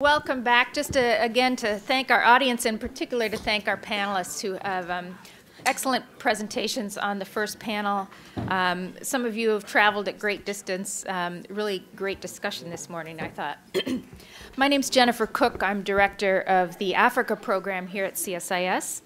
Welcome back. Just to, again to thank our audience, in particular to thank our panelists who have um, excellent presentations on the first panel. Um, some of you have traveled at great distance. Um, really great discussion this morning, I thought. My name's Jennifer Cooke. I'm director of the Africa program here at CSIS.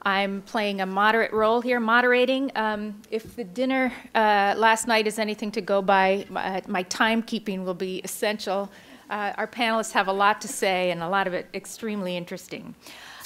I'm playing a moderate role here, moderating. Um, if the dinner uh, last night is anything to go by, my, my timekeeping will be essential. Uh, our panelists have a lot to say, and a lot of it extremely interesting.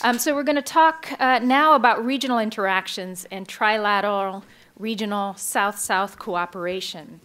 Um, so we're going to talk uh, now about regional interactions and trilateral regional South-South cooperation.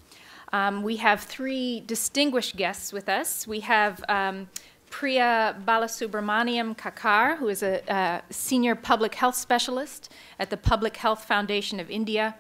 Um, we have three distinguished guests with us. We have um, Priya Balasubramaniam Kakar, who is a, a, senior public health specialist at the Public Health Foundation of India.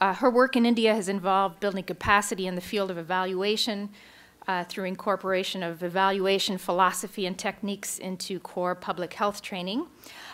Uh, her work in India has involved building capacity in the field of evaluation, uh, through incorporation of evaluation philosophy and techniques into core public health training.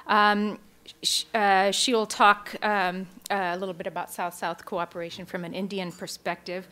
Um, sh uh, she will talk um, uh, a little bit about South-South cooperation from an Indian perspective.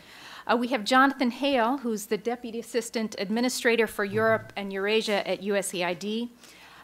Uh, we have Jonathan Hale, who's the Deputy Assistant Administrator for Europe and Eurasia at USAID.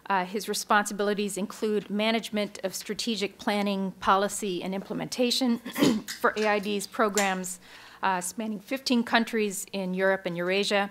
Uh, his responsibilities include management of strategic planning, policy, and implementation for AID's programs, uh, spanning 15 countries in Europe and Eurasia.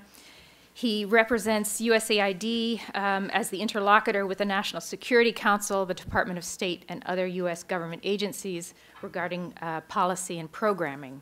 He represents USAID um, as the interlocutor with the National Security Council, the Department of State, and other U.S. government agencies regarding uh, policy and programming.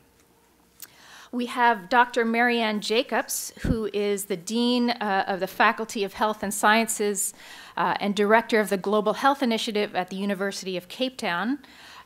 We have Dr. Marian Jacobs, who is the Dean uh, of the Faculty of Health and Sciences uh, and Director of the Global Health Initiative at the University of Cape Town.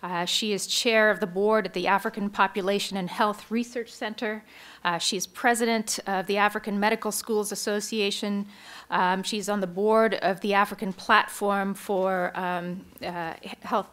Uh, she is chair of the board at the African Population and Health Research Center. Uh, she is president of the African Medical Schools Association. Um, she's on the board of the African Platform for um, uh, Health,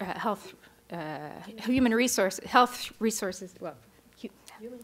uh, health uh, Human Resource, Health Resources, well, human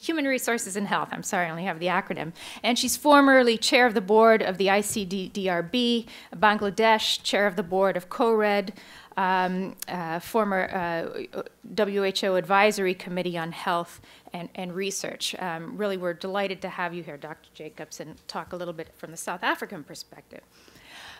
Human Resources and Health. I'm sorry, I only have the acronym. And she's formerly chair of the board of the ICDDR,B, Bangladesh, chair of the board of COHRED, um, uh, former uh, WHO Advisory Committee on Health and, and Research. Um, really, we're delighted to have you here, Dr. Jacobs, and talk a little bit from the South African perspective.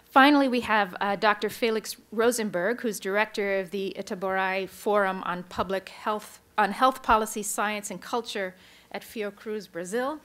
Finally, we have uh, Dr. Felix Rosenberg, who's director of the Itaboraí Forum on Public Health, on Health Policy, Science, and Culture at Fiocruz, Brazil.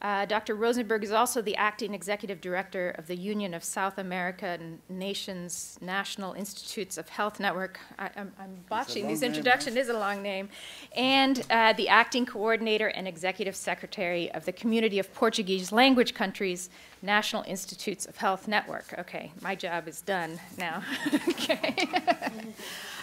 Uh, Dr. Rosenberg is also the acting executive director of the Union of South American Nations National Institutes of Health Network. I, am botching this introduction, name, is a long name. And uh, the acting coordinator and executive secretary of the Community of Portuguese Language Countries National Institutes of Health Network. Okay, my job is done now. okay.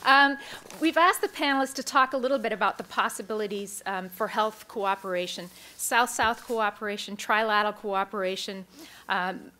Um, we've asked the panelists to talk a little bit about the possibilities um, for health cooperation, South-South cooperation, trilateral cooperation, um,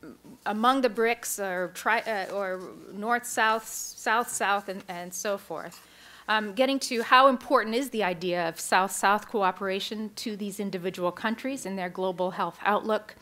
among the BRICS or, uh, or North-South, South-South, and, and, so forth. Um, getting to how important is the idea of South-South cooperation to these individual countries in their global health outlook.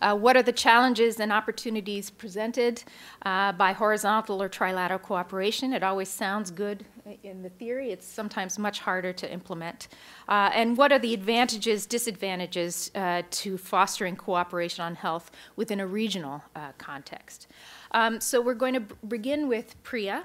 Uh, what are the challenges and opportunities presented uh, by horizontal or trilateral cooperation? It always sounds good in the theory. It's sometimes much harder to implement. Uh, and what are the advantages, disadvantages uh, to fostering cooperation on health within a regional uh, context? Um, so we're going to begin with Priya.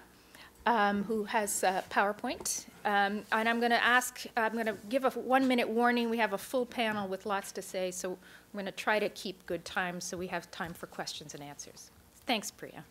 Um, who has uh, PowerPoint. Um, and I'm going to ask, I'm going to give a one minute warning. We have a full panel with lots to say, so I'm going to try to keep good time so we have time for questions and answers. Thanks, Priya.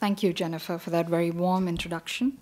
Thank you, Jennifer, for that very warm introduction.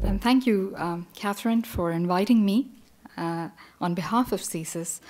And thank you, um, Catherine, for inviting me uh, on behalf of CSIS.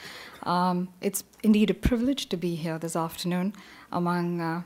Um, it's indeed a privilege to be here this afternoon among uh,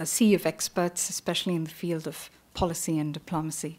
a sea of experts, especially in the field of policy and diplomacy.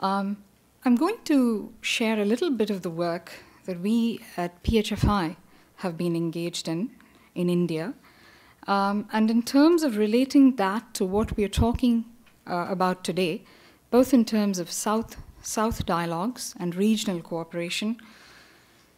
Um, I'm going to share a little bit of the work that we at PHFI have been engaged in in India. Um, and in terms of relating that to what we are talking uh, about today, both in terms of South South dialogues and regional cooperation,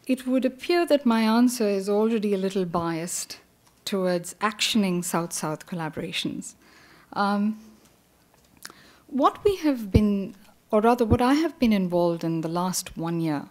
it would appear that my answer is already a little biased towards actioning South South collaborations. Um, what we have been, or rather, what I have been involved in the last one year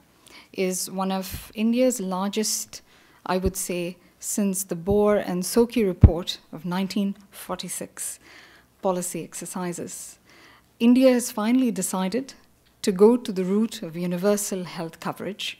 is one of India's largest, I would say, since the Bhore and Sokhey report of 1946 policy exercises. India has finally decided to go to the route of universal health coverage.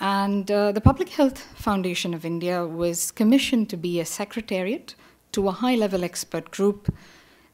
And uh, the Public Health Foundation of India was commissioned to be a secretariat to a high level expert group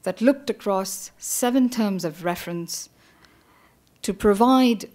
that looked across seven terms of reference to provide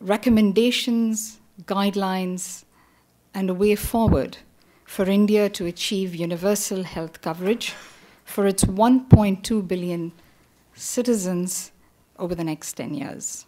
recommendations, guidelines, and a way forward for India to achieve universal health coverage for its 1.2 billion citizens over the next 10 years.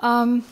Um,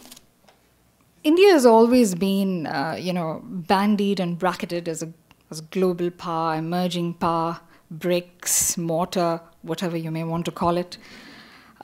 India has always been, uh, you know, bandied and bracketed as a, as global power, emerging power, bricks, mortar, whatever you may want to call it.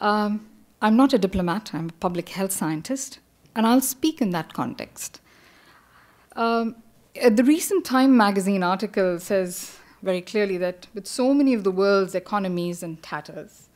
Um, I'm not a diplomat, I'm a public health scientist, and I'll speak in that context. Um, the recent Time magazine article says very clearly that with so many of the world's economies in tatters,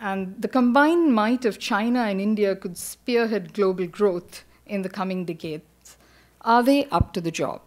and the combined might of China and India could spearhead global growth in the coming decades. Are they up to the job?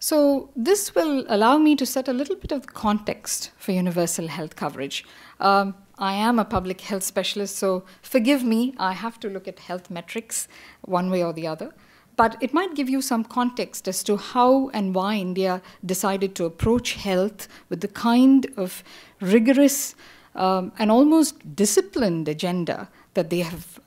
So, this will allow me to set a little bit of context for universal health coverage. Um, I am a public health specialist, so forgive me, I have to look at health metrics one way or the other but it might give you some context as to how and why India decided to approach health with the kind of rigorous um, and almost disciplined agenda that they have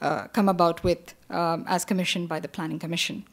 uh, come about with um, as commissioned by the Planning Commission.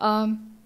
Um,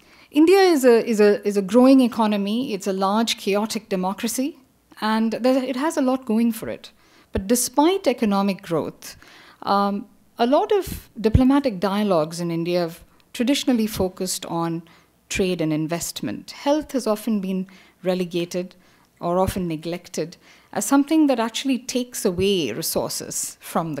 India is a, is, a, is a growing economy, it's a large, chaotic democracy, and it has a lot going for it. But despite economic growth, um, a lot of diplomatic dialogues in India have traditionally focused on trade and investment. Health has often been relegated or often neglected as something that actually takes away resources from the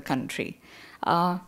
country. Uh,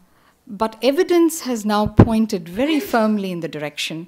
but evidence has now pointed very firmly in the direction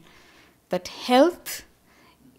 that health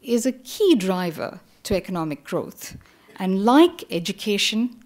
is a key driver to economic growth. And like education,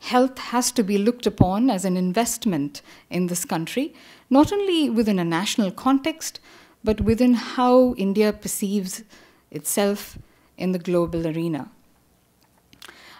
health has to be looked upon as an investment in this country not only within a national context, but within how India perceives itself in the global arena.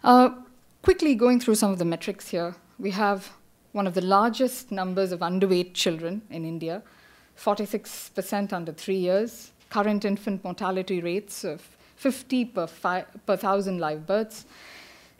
Uh, quickly going through some of the metrics here, we have one of the largest numbers of underweight children in India, 46% under three years, current infant mortality rates of 50 per, per thousand live births.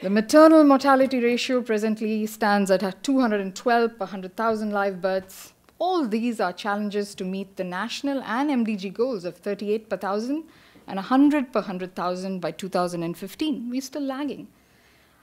The maternal mortality ratio presently stands at 212 per 100,000 live births. All these are challenges to meet the national and MDG goals of 38 per thousand and 100 per 100,000 by 2015. We're still lagging.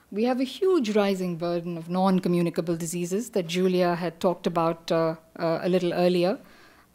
We have a huge rising burden of non communicable diseases that Julia had talked about uh, uh, a little earlier.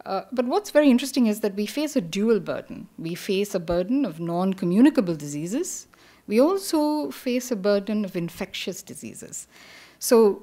Uh, but what's very interesting is that we face a dual burden. We face a burden of non communicable diseases. We also face a burden of infectious diseases. So,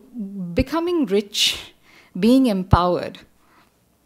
becoming rich being empowered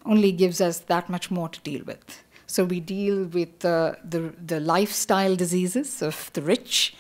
only gives us that much more to deal with. So we deal with uh, the, the lifestyle diseases of the rich,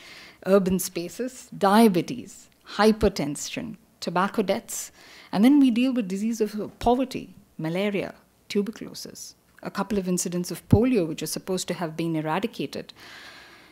urban spaces, diabetes, hypertension, tobacco deaths, and then we deal with disease of poverty, malaria, tuberculosis, a couple of incidents of polio, which are supposed to have been eradicated.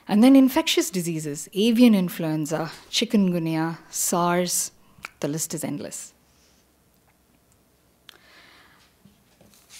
And then infectious diseases, avian influenza, chikungunya, SARS, the list is endless.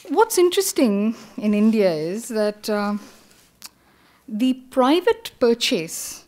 What's interesting in India is that uh, the private purchase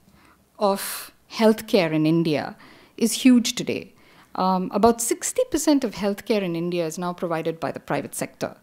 of healthcare in India is huge today. Um, about 60% of healthcare in India is now provided by the private sector.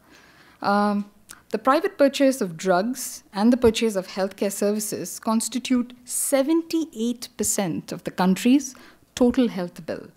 Um, the private purchase of drugs and the purchase of healthcare services constitute 78% of the country's total health bill.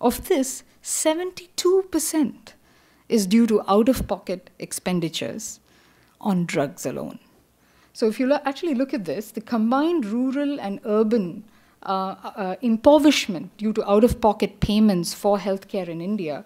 Of this, 72% is due to out of pocket expenditures on drugs alone. So, if you lo- actually look at this, the combined rural and urban uh, uh, impoverishment due to out of pocket payments for healthcare in India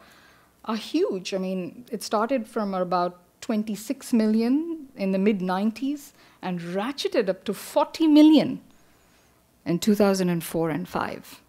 are huge. I mean, it started from about 26 million in the mid 90s and ratcheted up to 40 million in 2004 and 5.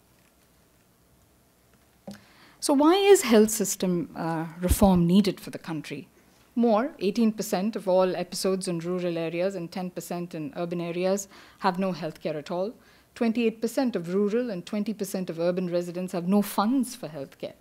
So, why is health system uh, reform needed for the country? More, 18% of all episodes in rural areas and 10% in urban areas have no health care at all. 28% of rural and 20% of urban residents have no funds for health care.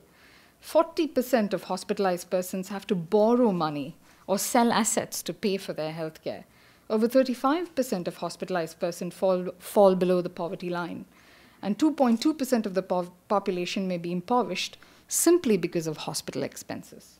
40% of hospitalized persons have to borrow money or sell assets to pay for their health care. Over 35% of hospitalized persons fall, fall below the poverty line. And 2.2% of the po population may be impoverished simply because of hospital expenses.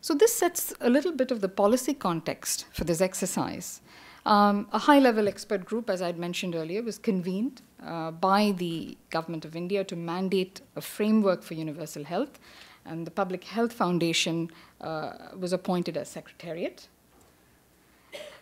So, this sets a little bit of the policy context for this exercise. Um, a high level expert group, as I'd mentioned earlier, was convened uh, by the Government of India to mandate a framework for universal health, and the Public Health Foundation uh, was appointed as secretariat.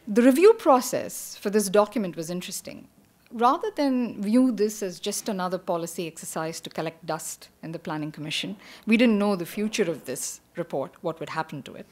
The review process for this document was interesting. Rather than view this as just another policy exercise to collect dust in the Planning Commission, we didn't know the future of this report, what would happen to it.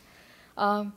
Um,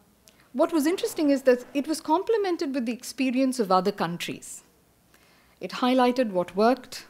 what was interesting is that it was complemented with the experience of other countries. It highlighted what worked,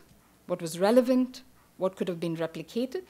what was relevant, what could have been replicated,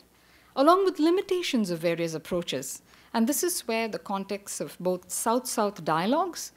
along with limitations of various approaches. And this is where the context of both South South dialogues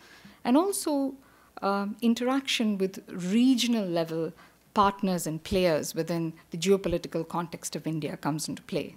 and also um, interaction with regional level partners and players within the geopolitical context of India comes into play.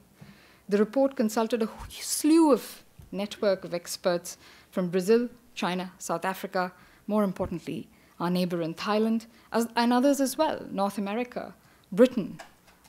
The report consulted a slew of network of experts from Brazil, China, South Africa, more importantly, our neighbor in Thailand, as, and others as well, North America, Britain,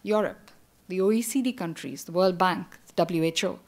Europe, the OECD countries, the World Bank, the WHO.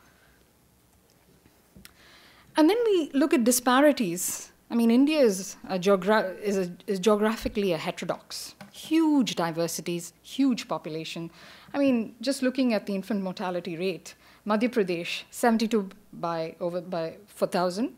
And then we look at disparities I mean, India is, geogra- is, a, is geographically a heterodox, huge diversities, huge population. I mean, just looking at the infant mortality rate, Madhya Pradesh, 72 by over by 4,000,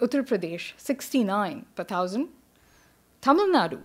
Uttar Pradesh, 69 per thousand, Tamil Nadu,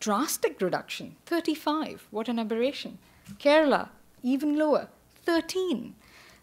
drastic reduction, 35. What an aberration. Kerala, even lower, 13.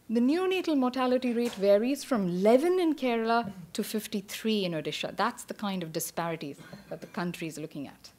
The neonatal mortality rate varies from 11 in Kerala to 53 in Odisha. That's the kind of disparities that the country is looking at.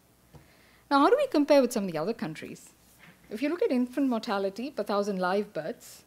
Now, how do we compare with some of the other countries? If you look at infant mortality per thousand live births,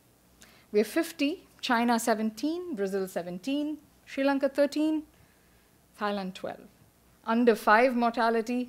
we have 50, China 17, Brazil 17, Sri Lanka 13, Thailand 12. Under 5 mortality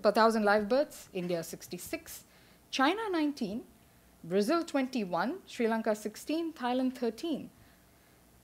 per thousand live births, India 66, China 19, Brazil 21, Sri Lanka 16, Thailand 13.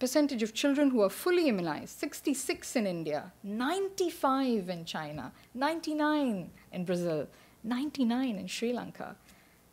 Percentage of children who are fully immunized 66 in India, 95 in China, 99 in Brazil, 99 in Sri Lanka,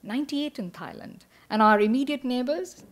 98 in Thailand. And our immediate neighbors,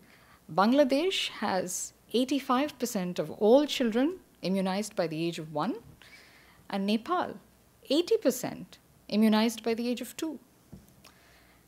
Bangladesh has 85% of all children immunized by the age of one, and Nepal, 80% immunized by the age of two.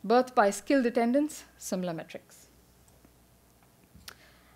Birth by skilled attendants, similar metrics.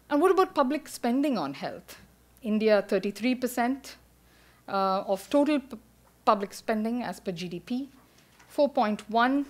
And what about public spending on health? India, 33% uh, of total public spending as per GDP, 4.1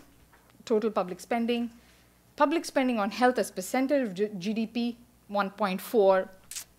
total public spending. Public spending on health as percentage of GDP, 1.4,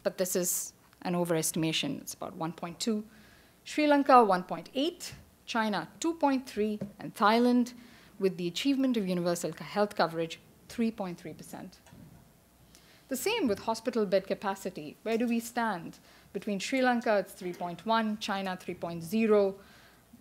but this is an overestimation, it's about 1.2. Sri Lanka, 1.8, China, 2.3, and Thailand, with the achievement of universal health coverage, 3.3%. The same with hospital bed capacity. Where do we stand? Between Sri Lanka, it's 3.1, China, 3.0,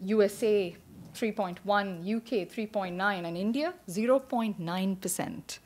USA, 3.1, UK, 3.9, and India, 0.9%.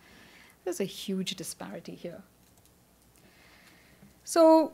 There's a huge disparity here. So,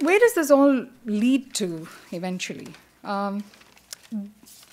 where does this all lead to eventually? Um,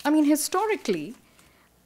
I mean, historically,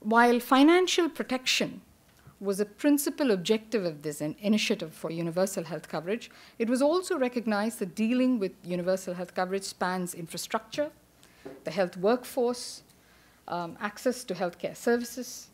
while financial protection was a principal objective of this initiative for universal health coverage, it was also recognized that dealing with universal health coverage spans infrastructure, the health workforce, um, access to healthcare services,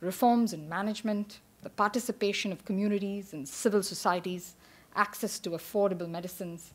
reforms in management, the participation of communities and civil societies, access to affordable medicines,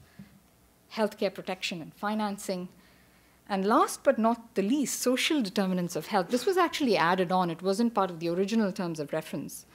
healthcare protection and financing, and last but not the least, social determinants of health. This was actually added on, it wasn't part of the original terms of reference.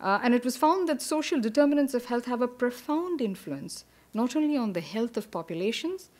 Uh, and it was found that social determinants of health have a profound influence not only on the health of populations,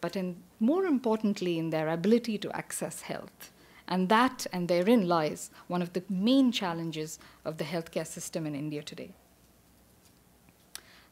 but in, more importantly, in their ability to access health. And that and therein lies one of the main challenges of the healthcare system in India today.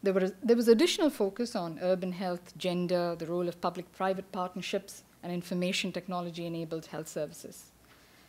There, were, there was additional focus on urban health, gender, the role of public private partnerships, and information technology enabled health services.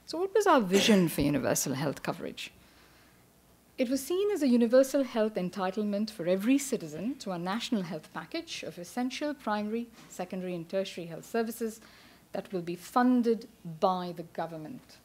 So, what was our vision for universal health coverage? It was seen as a universal health entitlement for every citizen to a national health package of essential primary, secondary, and tertiary health services that will be funded by the government.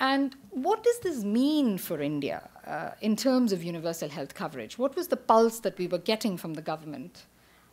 And what does this mean for India uh, in terms of universal health coverage? What was the pulse that we were getting from the government?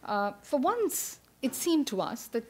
Uh, for once, it seemed to us that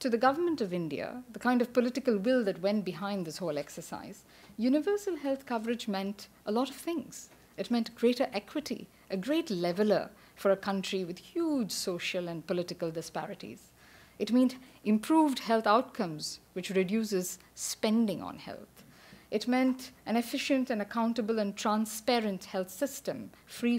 to the government of India, the kind of political will that went behind this whole exercise, universal health coverage meant a lot of things. It meant greater equity, a great leveler for a country with huge social and political disparities. It meant improved health outcomes, which reduces spending on health. It meant an efficient and accountable and transparent health system free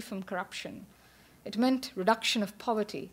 from corruption. It meant reduction of poverty.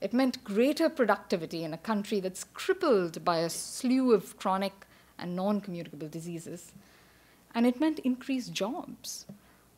It meant greater productivity in a country that's crippled by a slew of chronic and non communicable diseases. And it meant increased jobs.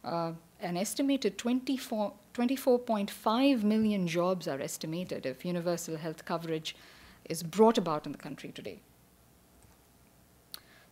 Uh, an estimated 24, 24.5 million jobs are estimated if universal health coverage is brought about in the country today.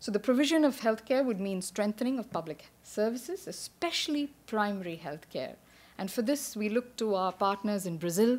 So, the provision of healthcare would mean strengthening of public services, especially primary healthcare. And for this, we look to our partners in Brazil,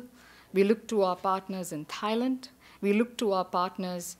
we look to our partners in Thailand, we look to our partners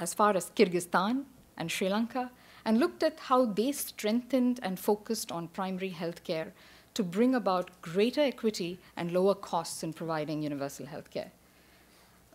as far as Kyrgyzstan and Sri Lanka, and looked at how they strengthened and focused on primary healthcare to bring about greater equity and lower costs in providing universal healthcare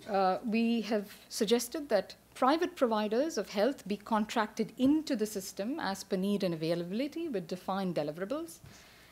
uh, we have suggested that private providers of health be contracted into the system as per need and availability with defined deliverables,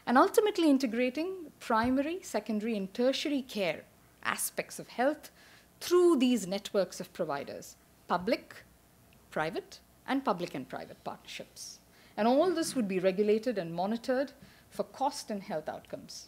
and ultimately integrating primary, secondary, and tertiary care aspects of health through these networks of providers public, private, and public and private partnerships. And all this would be regulated and monitored for cost and health outcomes.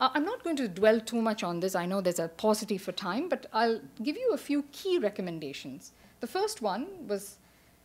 Uh, I'm not going to dwell too much on this. I know there's a paucity for time, but I'll give you a few key recommendations. The first one was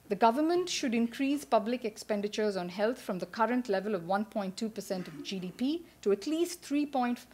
the government should increase public expenditures on health from the current level of 1.2% of GDP to at least 3. Point,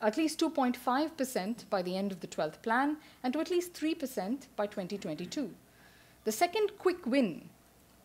at least 2.5% by the end of the 12th plan and to at least 3% by 2022. The second quick win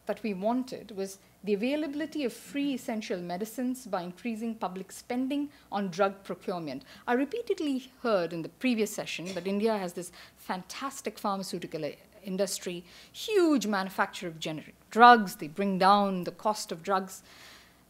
that we wanted was the availability of free essential medicines by increasing public spending on drug procurement. I repeatedly heard in the previous session that India has this fantastic pharmaceutical eh, industry, huge manufacture of generic drugs, they bring down the cost of drugs.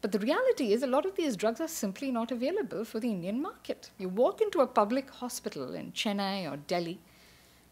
But the reality is, a lot of these drugs are simply not available for the Indian market. You walk into a public hospital in Chennai or Delhi,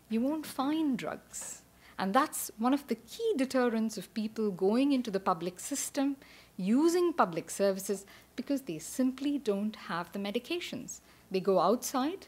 you won't find drugs and that's one of the key deterrents of people going into the public system, using public services, because they simply don't have the medications. They go outside,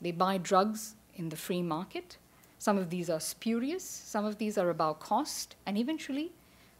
they buy drugs in the free market. Some of these are spurious, some of these are about cost, and eventually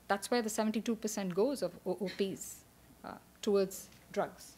that's where the 72% goes of OOPs uh, towards drugs.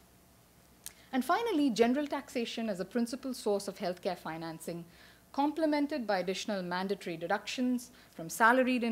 And finally, general taxation as a principal source of healthcare financing complemented by additional mandatory deductions from salaried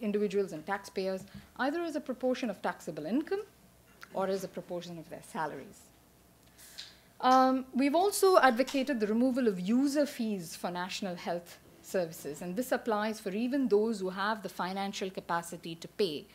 individuals and taxpayers, either as a proportion of taxable income or as a proportion of their salaries. Um, we've also advocated the removal of user fees for national health services, and this applies for even those who have the financial capacity to pay.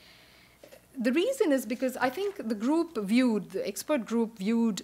The reason is because I think the group viewed, the expert group viewed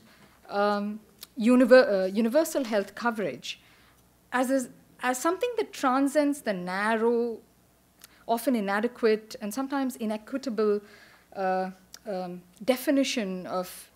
um, univer uh, universal health coverage as, a, as something that transcends the narrow, often inadequate, and sometimes inequitable uh, um, definition of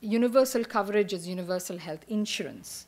universal coverage as universal health insurance.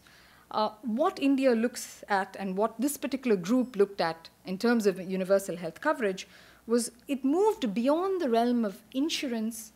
Uh, what India looks at and what this particular group looked at in terms of universal health coverage was it moved beyond the realm of insurance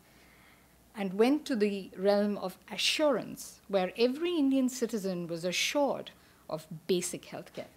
and went to the realm of assurance, where every Indian citizen was assured of basic healthcare.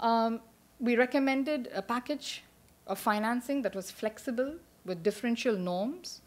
Um, we recommended a package of financing that was flexible with differential norms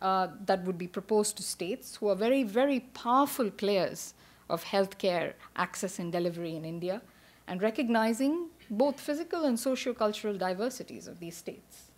uh, that would be proposed to states who are very, very powerful players of healthcare access and delivery in India, and recognizing both physical and socio-cultural diversities of these states.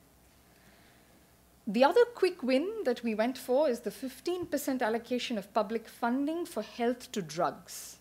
The other quick win that we went for is the 15% allocation of public funding for health to drugs.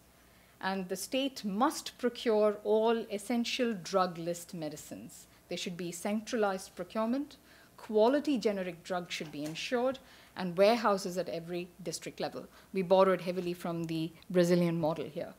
And the state must procure all essential drug list medicines. There should be centralized procurement, quality generic drugs should be ensured, and warehouses at every district level. We borrowed heavily from the Brazilian model here.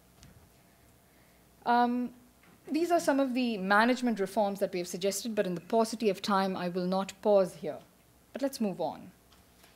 Um, these are some of the management reforms that we have suggested, but in the paucity of time, I will not pause here. But let's move on.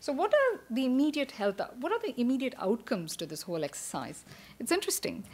So, what are the immediate health? What are the immediate outcomes to this whole exercise? It's interesting.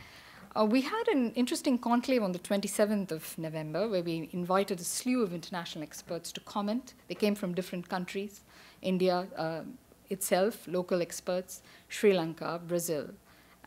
Uh, we had an interesting conclave on the 27th of November where we invited a slew of international experts to comment. They came from different countries India uh, itself, local experts, Sri Lanka, Brazil,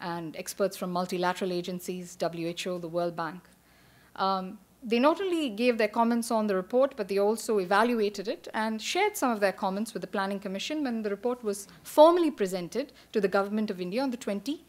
and experts from multilateral agencies, WHO, the World Bank. Um, they not only gave their comments on the report, but they also evaluated it and shared some of their comments with the Planning Commission when the report was formally presented to the Government of India on the 28th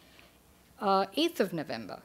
uh, of November.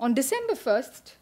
On December 1st,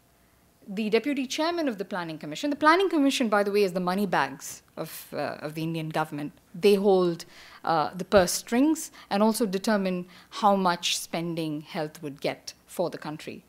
the deputy chairman of the Planning Commission, the Planning Commission, by the way, is the money bags of, uh, of the Indian government. They hold uh, the purse strings and also determine how much spending health would get for the country.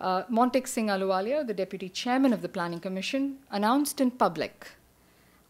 Uh, Montek Singh Ahluwalia, the deputy chairman of the Planning Commission, announced in public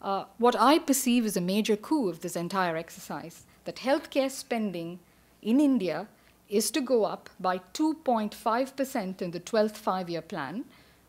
uh, what I perceive as a major coup of this entire exercise that healthcare spending in India is to go up by 2.5% in the 12th five year plan,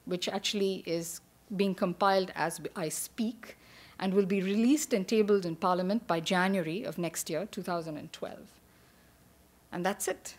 which actually is being compiled as I speak and will be released and tabled in Parliament by January of next year, 2012. And that's it.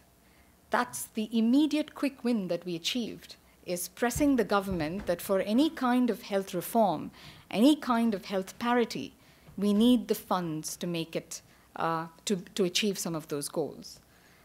That's the immediate quick win that we achieved is pressing the government that for any kind of health reform, any kind of health parity, we need the funds to make it, uh, to, to achieve some of those goals.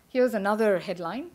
Here's another headline.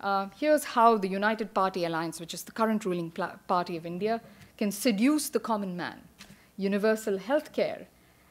Uh, here's how the United Party Alliance, which is the current ruling party of India, can seduce the common man. Universal health care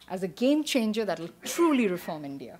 as a game changer that will truly reform India.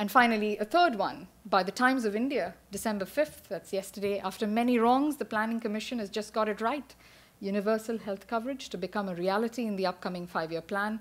And finally, a third one by the Times of India, December 5th, that's yesterday. After many wrongs, the Planning Commission has just got it right. Universal health coverage to become a reality in the upcoming five year plan.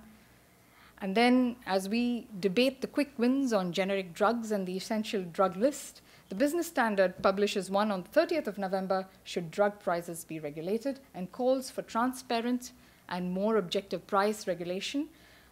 And then, as we debate the quick wins on generic drugs and the essential drug list, the Business Standard publishes one on the 30th of November Should drug prices be regulated? and calls for transparent and more objective price regulation.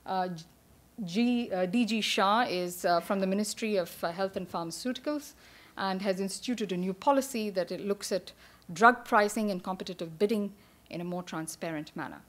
Uh, G, uh, DG Shah is uh, from the Ministry of uh, Health and Pharmaceuticals and has instituted a new policy that it looks at drug pricing and competitive bidding in a more transparent manner.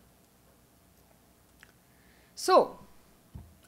So,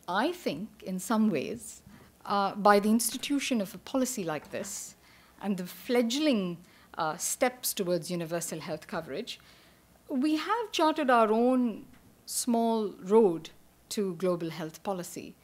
I think, in some ways, uh, by the institution of a policy like this and the fledgling uh, steps towards universal health coverage, we have charted our own small road to global health policy.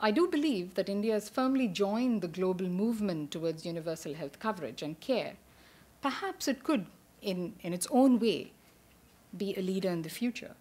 I do believe that India has firmly joined the global movement towards universal health coverage and care. Perhaps it could, in, in its own way, be a leader in the future.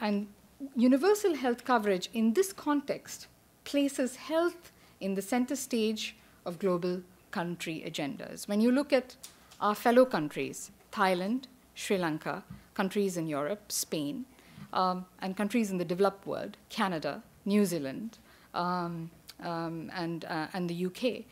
And universal health coverage in this context places health in the center stage of global country agendas. When you look at our fellow countries, Thailand, Sri Lanka, countries in Europe, Spain, um, and countries in the developed world, Canada, New Zealand, um, um, and, uh, and the UK,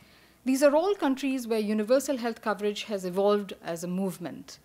these are all countries where universal health coverage has evolved as a movement.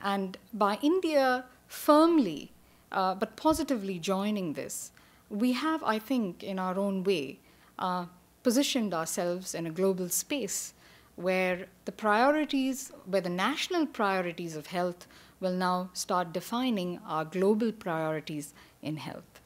And by India firmly uh, but positively joining this, we have, I think, in our own way, uh, positioned ourselves in a global space where the priorities, where the national priorities of health will now start defining our global priorities in health.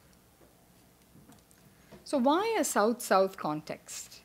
So, why a South South context?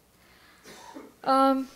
Um,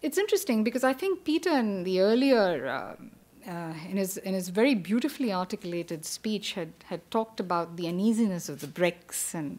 it's interesting because I think Peter in the earlier um, uh, in, his, in his very beautifully articulated speech, had, had talked about the uneasiness of the BRICS and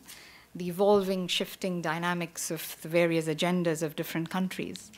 the evolving, shifting dynamics of the various agendas of different countries.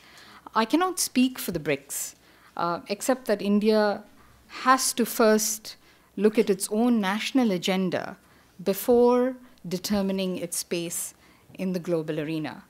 I cannot speak for the BRICS, uh, except that India has to first look at its own national agenda before determining its space in the global arena.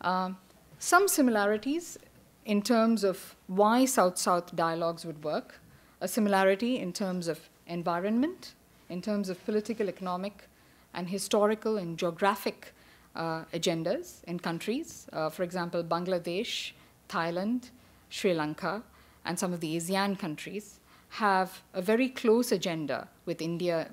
Um, some similarities in terms of why South South dialogues would work, a similarity in terms of environment, in terms of political, economic, and historical and geographic uh, agendas in countries. Uh, for example, Bangladesh, Thailand, Sri Lanka, and some of the ASEAN countries have a very close agenda with India,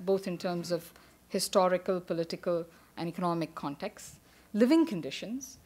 both in terms of historical, political, and economic contexts, living conditions,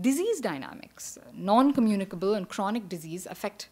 disease dynamics. Non communicable and chronic disease affect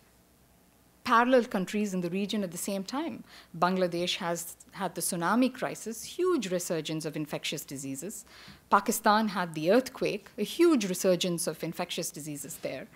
parallel countries in the region at the same time. Bangladesh has had the tsunami crisis, huge resurgence of infectious diseases. Pakistan had the earthquake, a huge resurgence of infectious diseases there.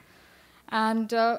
And uh,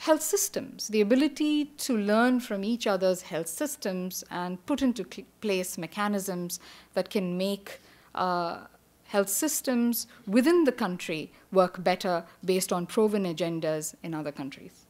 health systems, the ability to learn from each other's health systems and put into place mechanisms that can make uh, health systems within the country work better based on proven agendas in other countries.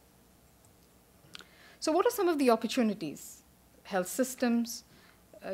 So, what are some of the opportunities? Health systems,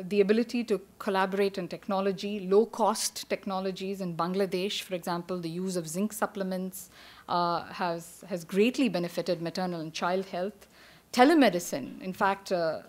the ability to collaborate in technology, low cost technologies in Bangladesh, for example, the use of zinc supplements uh, has, has greatly benefited maternal and child health. Telemedicine, in fact, uh,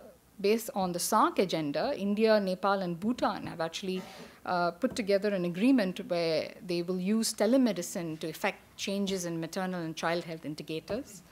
based on the SAARC agenda, India, Nepal, and Bhutan have actually uh, put together an agreement where they will use telemedicine to effect changes in maternal and child health indicators.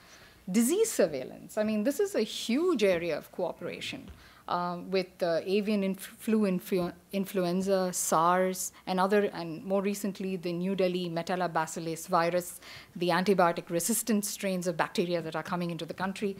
Disease surveillance, I mean, this is a huge area of cooperation. Um, with uh, avian influ influ influenza, SARS, and other, and more recently the New Delhi Metallobacillus virus, the antibiotic resistant strains of bacteria that are coming into the country.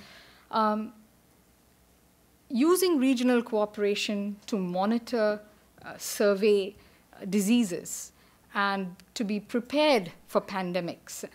Um, using regional cooperation to monitor, uh, survey uh, diseases, and to be prepared for pandemics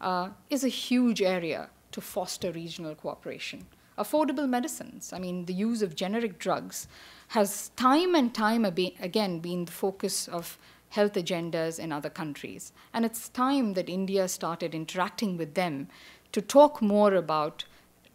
uh, is a huge area to foster regional cooperation affordable medicines. I mean, the use of generic drugs has time and time again been the focus of health agendas in other countries. And it's time that India started interacting with them to talk more about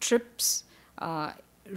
TRIPS, uh,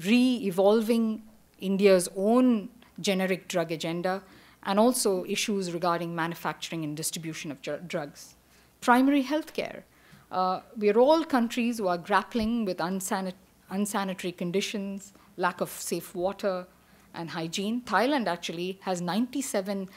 re evolving India's own generic drug agenda, and also issues regarding manufacturing and distribution of drugs. Primary health care. Uh, we are all countries who are grappling with unsanitary unsanitary conditions, lack of safe water and hygiene. Thailand actually has 97%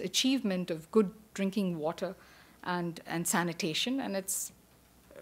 achievement of good drinking water and, and sanitation, and it's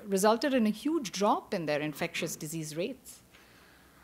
resulted in a huge drop in their infectious disease rates.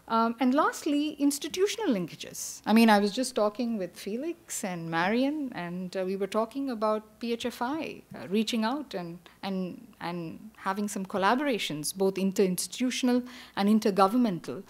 Um, and lastly, institutional linkages. I mean, I was just talking with Felix and Marian, and uh, we were talking about PHFI uh, reaching out and, and, and having some collaborations, both interinstitutional and intergovernmental.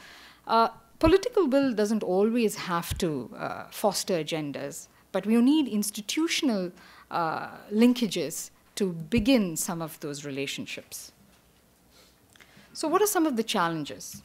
Uh, political will doesn't always have to uh, foster agendas, but we need institutional uh, linkages to begin some of those relationships. So, what are some of the challenges?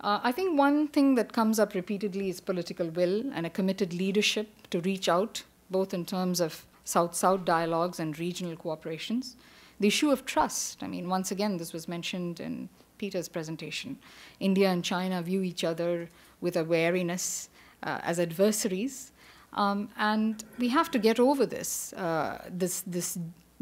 Uh, I think one thing that comes up repeatedly is political will and a committed leadership to reach out, both in terms of South South dialogues and regional cooperations. The issue of trust, I mean, once again, this was mentioned in Peter's presentation. India and China view each other with a wariness uh, as adversaries. Um, and we have to get over this, uh, this, this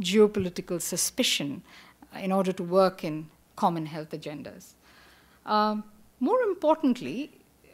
geopolitical suspicion in order to work in common health agendas. Um, more importantly,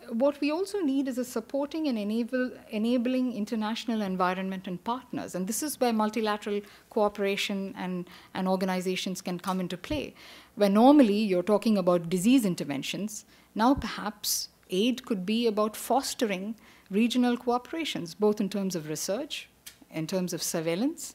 what we also need is a supporting and enable, enabling international environment and partners. And this is where multilateral cooperation and, and organizations can come into play. Where normally you're talking about disease interventions, now perhaps aid could be about fostering regional cooperations, both in terms of research, in terms of surveillance,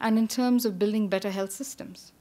and in terms of building better health systems.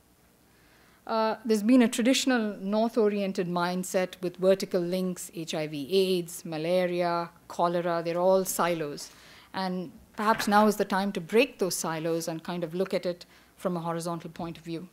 Uh, there's been a traditional north oriented mindset with vertical links HIV, AIDS, malaria, cholera, they're all silos. And perhaps now is the time to break those silos and kind of look at it from a horizontal point of view.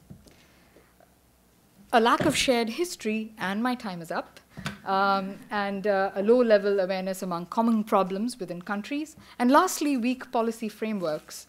A lack of shared history, and my time is up, um, and uh, a low level awareness among common problems within countries. And lastly, weak policy frameworks,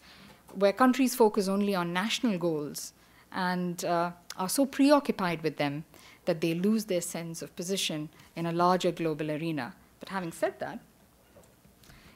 where countries focus only on national goals and uh, are so preoccupied with them that they lose their sense of position in a larger global arena. But having said that,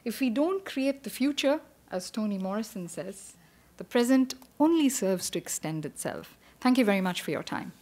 If we don't create the future, as Toni Morrison says, the present only serves to extend itself. Thank you very much for your time.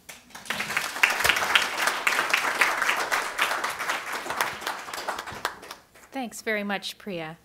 Thanks very much, Priya.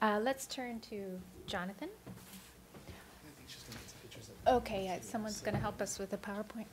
Uh, let's turn to Jonathan. Okay, uh, someone's going to help us with the PowerPoint.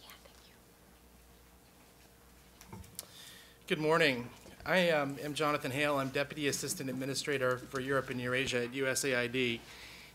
Yeah. Good morning. I um, am Jonathan Hale. I'm Deputy Assistant Administrator for Europe and Eurasia at USAID,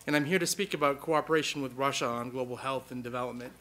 and I'm here to speak about cooperation with Russia on global health and development.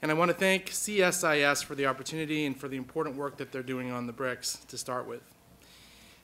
And I want to thank CSIS for the opportunity and for the important work that they're doing on the BRICS to start with.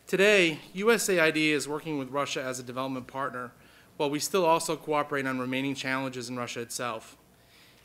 Today, USAID is working with Russia as a development partner, while we still also cooperate on remaining challenges in Russia itself.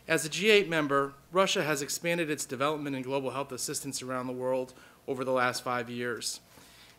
As a G8 member, Russia has expanded its development and global health assistance around the world over the last five years.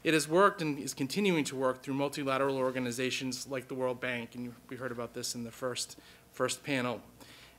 It has worked and is continuing to work through multilateral organizations like the World Bank, and we heard about this in the first, first panel.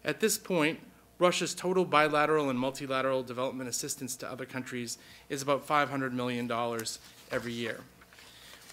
At this point, Russia's total bilateral and multilateral development assistance to other countries is about $500 million every year.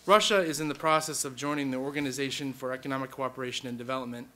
Russia is in the process of joining the Organization for Economic Cooperation and Development,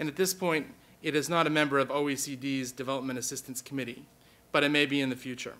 and at this point, it is not a member of OECD's Development Assistance Committee, but it may be in the future.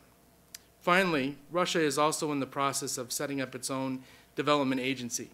Finally, Russia is also in the process of setting up its own development agency,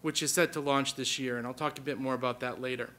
which is set to launch this year, and I'll talk a bit more about that later.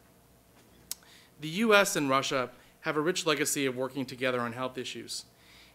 The U.S. and Russia have a rich legacy of working together on health issues.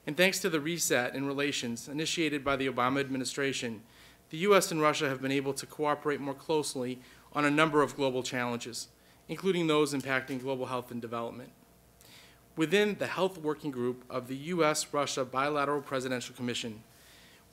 And thanks to the reset in relations initiated by the Obama administration, the U.S. and Russia have been able to cooperate more closely on a number of global challenges, including those impacting global health and development. Within the Health Working Group of the U.S.-Russia Bilateral Presidential Commission,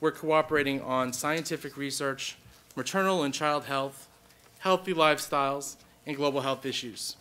we're cooperating on scientific research, maternal and child health, healthy lifestyles, and global health issues.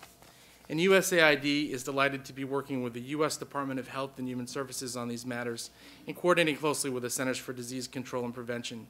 And USAID is delighted to be working with the U.S. Department of Health and Human Services on these matters and coordinating closely with the Centers for Disease Control and Prevention.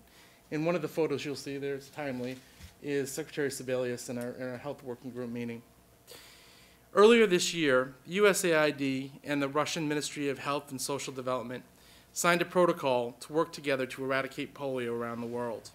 In one of the photos you'll see there, it's timely, is Secretary Sebelius in our, in our Health Working Group meeting. Earlier this year, USAID and the Russian Ministry of Health and Social Development signed a protocol to work together to eradicate polio around the world.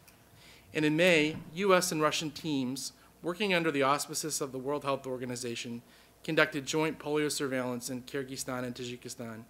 And in May, U.S. and Russian teams working under the auspices of the World Health Organization, conducted joint polio surveillance in Kyrgyzstan and Tajikistan.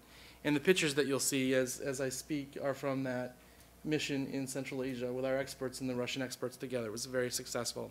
And the pictures that you'll see as, as I speak are from that mission in Central Asia with our experts and the Russian experts together. It was very successful.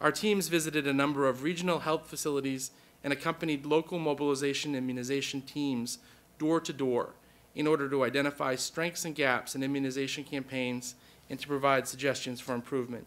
Our teams visited a number of regional health facilities and accompanied local mobilization immunization teams door to door in order to identify strengths and gaps in immunization campaigns and to provide suggestions for improvement.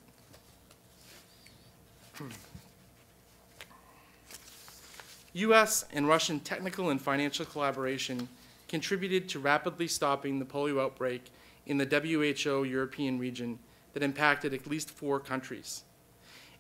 U.S. and Russian technical and financial collaboration contributed to rapidly stopping the polio outbreak in the WHO European region that impacted at least four countries.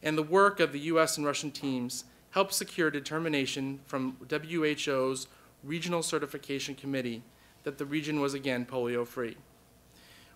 And the work of the U.S. and Russian teams helped secure determination from WHO's Regional Certification Committee that the region was again polio-free.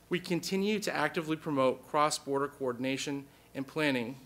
We continue to actively promote cross-border coordination and planning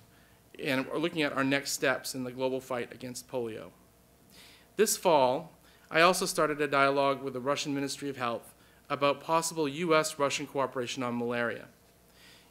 and we're looking at our next steps in the global fight against polio. This fall, I also started a dialogue with the Russian Ministry of Health about possible U.S.-Russian cooperation on malaria.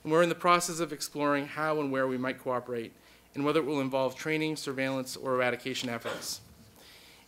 And we're in the process of exploring how and where we might cooperate and whether it will involve training, surveillance, or eradication efforts.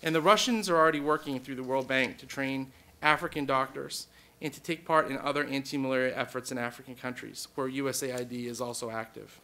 And the Russians are already working through the World Bank to train African doctors and to take part in other anti-malaria efforts in African countries, where USAID is also active.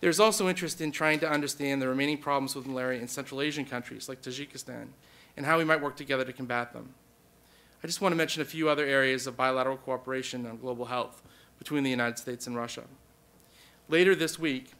There's also interest in trying to understand the remaining problems with malaria in Central Asian countries like Tajikistan and how we might work together to combat them. I just want to mention a few other areas of bilateral cooperation on global health between the United States and Russia. Later this week,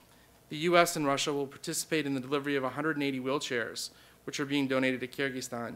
the U.S. and Russia will participate in the delivery of 180 wheelchairs, which are being donated to Kyrgyzstan.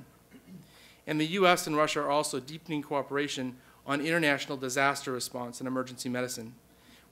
And the U.S. and Russia are also deepening cooperation on international disaster response and emergency medicine.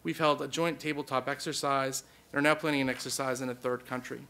We've held a joint tabletop exercise are now planning an exercise in a third country.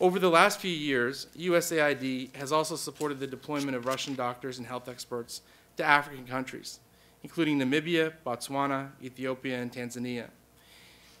Over the last few years, USAID has also supported the deployment of Russian doctors and health experts to African countries, including Namibia, Botswana, Ethiopia, and Tanzania,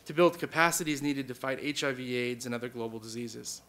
to build capacities needed to fight HIV, AIDS, and other global diseases.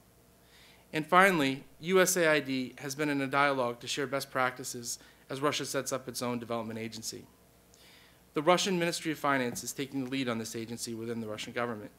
And finally, USAID has been in a dialogue to share best practices as Russia sets up its own development agency. The Russian Ministry of Finance is taking the lead on this agency within the Russian government.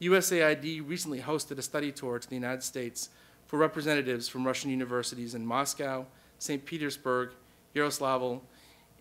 USAID recently hosted a study tour to the United States for representatives from Russian universities in Moscow, St. Petersburg, Yaroslavl,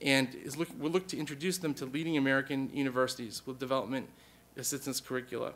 and look, will look to introduce them to leading American universities with development assistance curricula.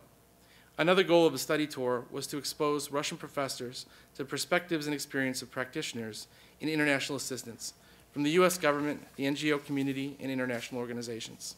Another goal of the study tour was to expose Russian professors to perspectives and experience of practitioners in international assistance from the U.S. government, the NGO community, and international organizations.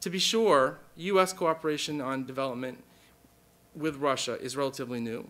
To be sure, U.S. cooperation on development with Russia is relatively new,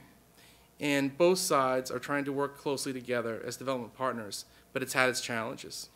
and both sides are trying to work closely together as development partners, but it's had its challenges.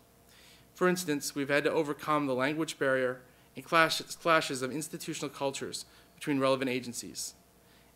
For instance, we've had to overcome the language barrier and clashes, clashes of institutional cultures between relevant agencies.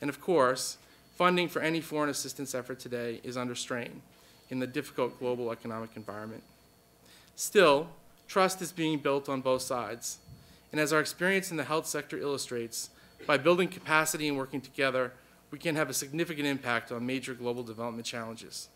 And of course, funding for any foreign assistance effort today is under strain in the difficult global economic environment. Still, trust is being built on both sides. And as our experience in the health sector illustrates, by building capacity and working together, we can have a significant impact on major global development challenges.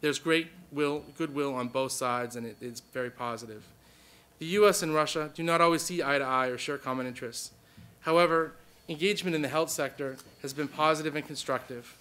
There's great will, goodwill on both sides, and it is very positive. The U.S. and Russia do not always see eye to eye or share common interests. However, engagement in the health sector has been positive and constructive,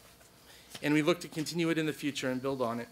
and we look to continue it in the future and build on it.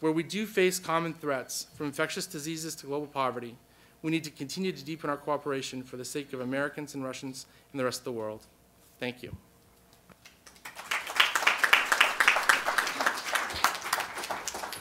Where we do face common threats, from infectious diseases to global poverty, we need to continue to deepen our cooperation for the sake of Americans and Russians and the rest of the world. Thank you.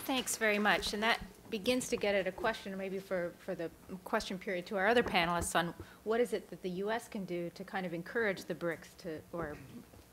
Thanks very much. And that begins to get at a question maybe for, for the question period to our other panelists on what is it that the U.S. can do to kind of encourage the BRICS to, or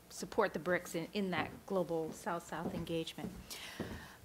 support the BRICS in, in that global South-South engagement.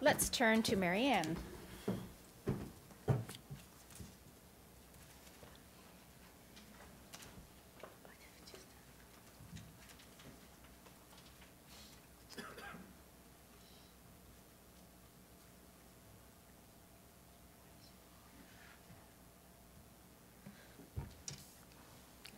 Let's turn to Marian.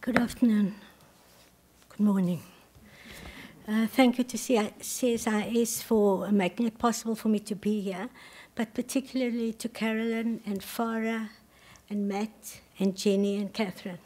Good afternoon. Good morning. Uh, thank you to CSIS for making it possible for me to be here, but particularly to Carolyn and Farah and Matt and Jenny and Catherine.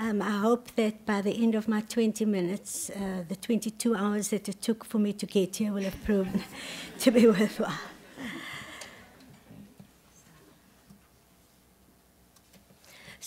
Um, I hope that by the end of my 20 minutes, uh, the 22 hours that it took for me to get here will have proven to be worthwhile.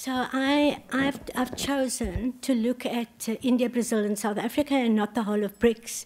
So I, I've, I've chosen to look at uh, India, Brazil, and South Africa and not the whole of BRICS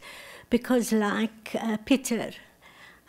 because, like uh, Peter,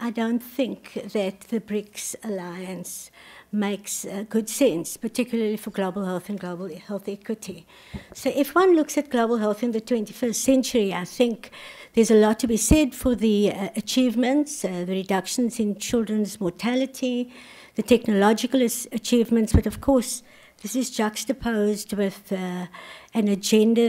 I don't think that the BRICS alliance makes uh, good sense, particularly for global health and global health equity. So, if one looks at global health in the 21st century, I think there's a lot to be said for the uh, achievements, uh, the reductions in children's mortality, the technological achievements, but of course, this is juxtaposed with uh, an agenda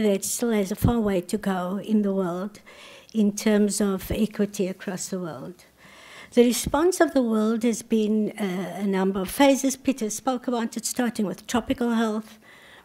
that still has a far way to go in the world in terms of equity across the world. The response of the world has been uh, a number of phases. Peter spoke about it, starting with tropical health,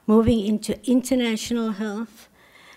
moving into international health,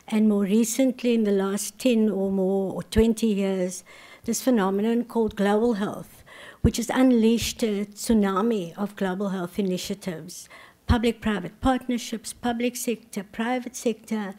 and more recently, in the last 10 or more or 20 years, this phenomenon called global health, which has unleashed a tsunami of global health initiatives public-private partnerships, public sector, private sector,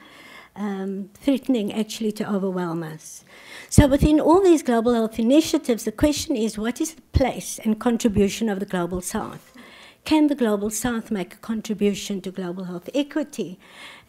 um, threatening actually to overwhelm us. So within all these global health initiatives, the question is, what is the place and contribution of the Global South? Can the Global South make a contribution to global health equity?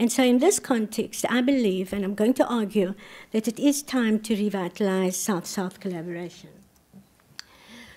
And so in this context, I believe, and I'm going to argue, that it is time to revitalize South-South collaboration.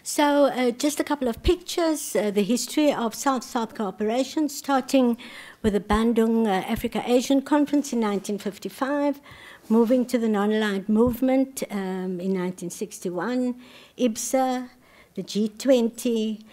So uh, just a couple of pictures, uh, the history of South-South cooperation, starting with the Bandung uh, Africa-Asian Conference in 1955, moving to the non-aligned movement um, in 1961, IBSA, the G20,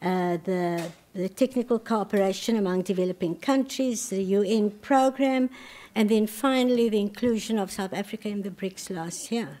uh, the, the technical cooperation among developing countries, the UN program, and then finally the inclusion of South Africa in the BRICS last year.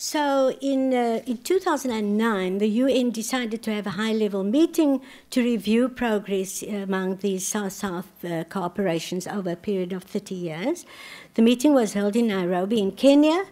So in, uh, in 2009, the UN decided to have a high-level meeting to review progress among these South-South uh, cooperations over a period of 30 years. The meeting was held in Nairobi in Kenya,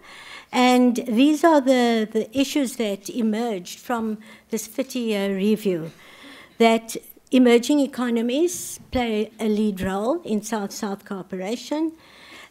and these are the, the issues that emerged from this 30-year review, that emerging economies play a lead role in South-South cooperation.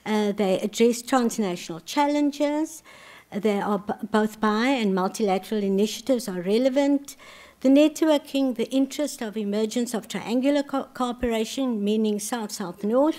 Uh, they address transnational challenges, there are both bi and multilateral initiatives are relevant. The networking, the interest of emergence of triangular co cooperation, meaning South-South-North,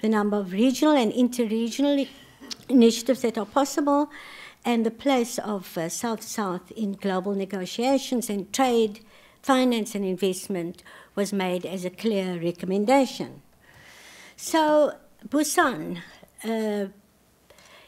the number of regional and interregional initiatives that are possible, and the place of South-South in global negotiations and trade, finance and investment was made as a clear recommendation. So Busan uh,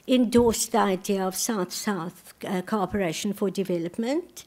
endorsed the idea of South-South uh, cooperation for development.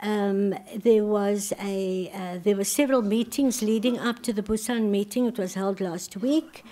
Um, there was a uh, there were several meetings leading up to the Busan meeting. It was held last week,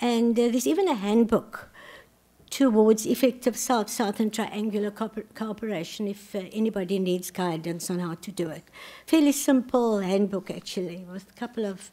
and uh, there's even a handbook towards effective South-South and triangular cooperation. If uh, anybody needs guidance on how to do it, fairly simple handbook actually, with a couple of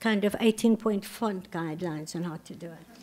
kind of 18-point font guidelines on how to do it.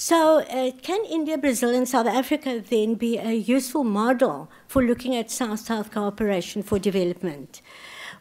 So, uh, can India, Brazil, and South Africa then be a useful model for looking at South South cooperation for development?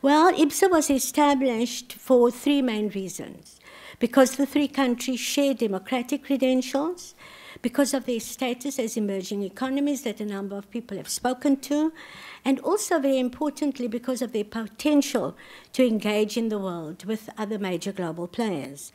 Well, IBSA was established for three main reasons because the three countries share democratic credentials, because of their status as emerging economies that a number of people have spoken to, and also, very importantly, because of their potential to engage in the world with other major global players.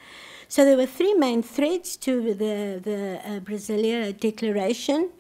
So there were three main threads to the, the uh, Brasilia Declaration.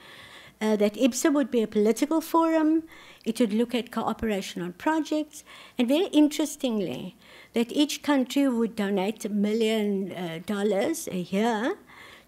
Uh, that IBSA would be a political forum, it would look at cooperation on projects, and very interestingly, that each country would donate a million uh, dollars a year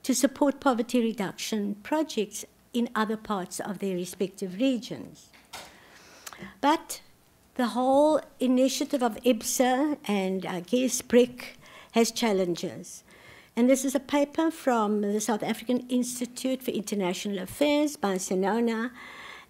to support poverty reduction projects in other parts of their respective regions. But the whole initiative of IBSA and I guess BRIC has challenges. And this is a paper from the South African Institute for International Affairs by Senona,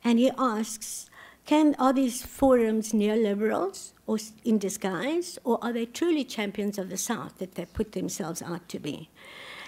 and he asks, can, are these forums neoliberals or in disguise, or are they truly champions of the South that they put themselves out to be?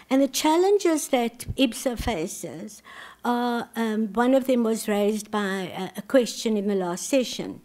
And the challenges that IBSA faces are, um, one of them was raised by a, a question in the last session.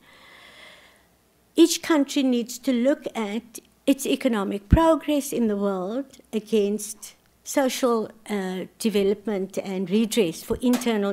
Each country needs to look at its economic progress in the world against social uh, development and redress for internal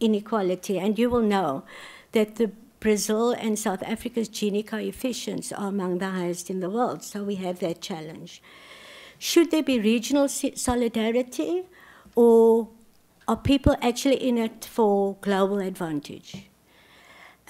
inequality. And you will know that the Brazil and South Africa's Gini coefficients are among the highest in the world, so we have that challenge. Should there be regional solidarity, or are people actually in it for global advantage?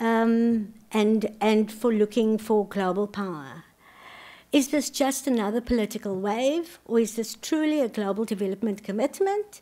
Um, and, and for looking for global power. Is this just another political wave, or is this truly a global development commitment?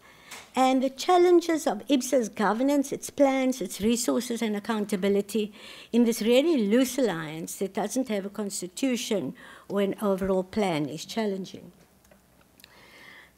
And the challenges of IBSA's governance, its plans, its resources, and accountability in this really loose alliance that doesn't have a constitution or an overall plan is challenging.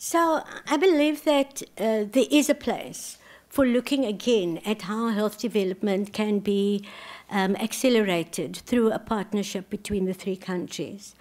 So I believe that uh, there is a place for looking again at how health development can be um, accelerated through a partnership between the three countries.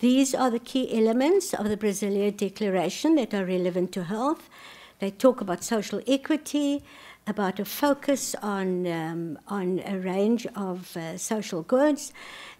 These are the key elements of the Brasilia Declaration that are relevant to health. They talk about social equity, about a focus on, um, on a range of uh, social goods,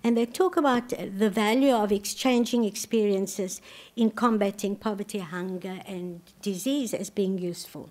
and they talk about the value of exchanging experiences in combating poverty, hunger, and disease as being useful.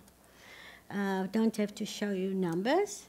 Uh, don't have to show you numbers.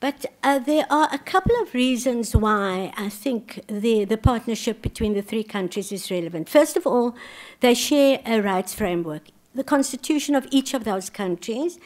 But uh, there are a couple of reasons why I think the, the partnership between the three countries is relevant. First of all, they share a rights framework. The constitution of each of those countries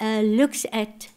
uh, looks at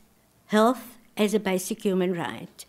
health as a basic human right.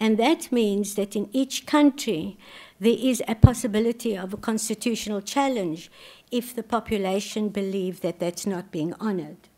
And that means that in each country, there is a possibility of a constitutional challenge if the population believe that that's not being honored.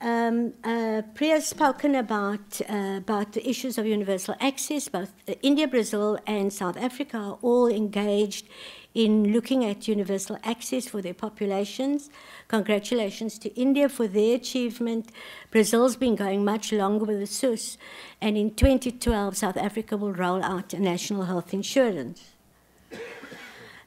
Um, uh, Priya spoken about, uh, about the issues of universal access. Both uh, India, Brazil, and South Africa are all engaged in looking at universal access for their populations. Congratulations to India for their achievement. Brazil's been going much longer with the SUS, and in 2012, South Africa will roll out a national health insurance.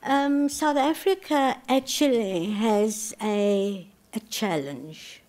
Um, South Africa actually has a, a challenge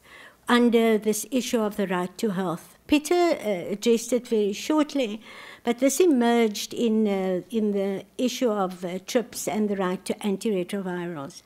under this issue of the right to health. Peter uh, addressed it very shortly, but this emerged in, uh, in the issue of uh, TRIPS and the right to antiretrovirals.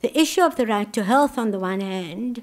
The issue of the right to health, on the one hand,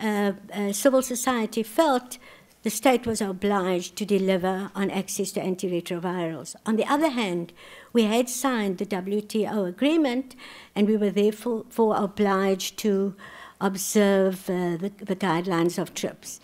uh, uh, civil society felt the state was obliged to deliver on access to antiretrovirals. On the other hand, we had signed the WTO agreement and we were therefore obliged to observe uh, the, the, guidelines of TRIPS.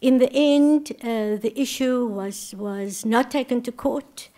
In the end, uh, the issue was, was not taken to court.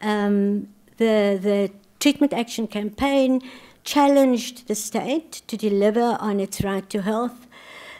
Um, the, the treatment action campaign challenged the state to deliver on its right to health.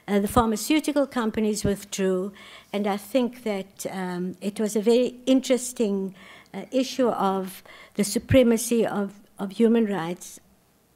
Uh, the pharmaceutical companies withdrew, and I think that um, it was a very interesting uh, issue of the supremacy of, of human rights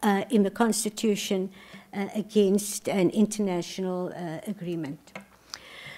uh, in the Constitution against an international uh, agreement.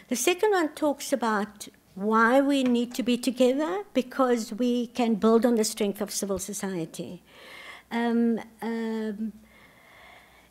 The second one talks about why we need to be together because we can build on the strength of civil society. Um, um,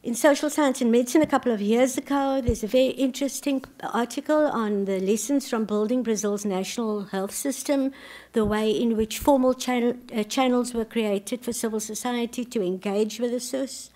in Social Science and Medicine a couple of years ago, there's a very interesting article on the lessons from building Brazil's national health system, the way in which formal channel, uh, channels were created for civil society to engage with the SUS.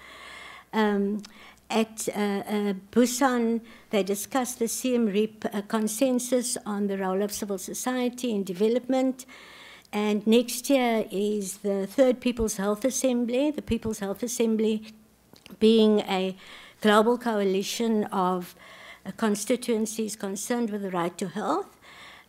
Um, at uh, uh, Busan, they discussed the Siem Reap uh, consensus on the role of civil society in development. And next year is the third People's Health Assembly. The People's Health Assembly being a global coalition of uh, constituencies concerned with the right to health.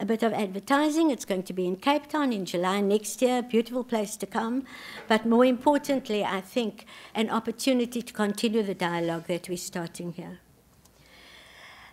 A bit of advertising. It's going to be in Cape Town in July next year. Beautiful place to come. But more importantly, I think an opportunity to continue the dialogue that we're starting here.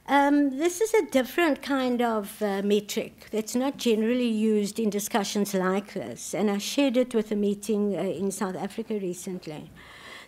Um, this is a different kind of uh, metric that's not generally used in discussions like this, and I shared it with a meeting uh, in South Africa recently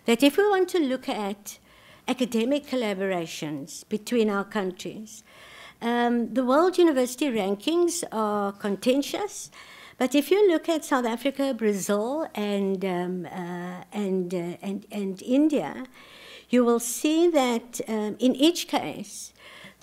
that if we want to look at academic collaborations between our countries, um, the world university rankings are contentious. But if you look at South Africa, Brazil, and, um, uh, and, uh, and, and India, you will see that um, in each case,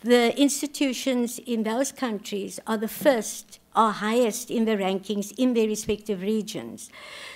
the institutions in those countries are the first, are highest in the rankings in their respective regions.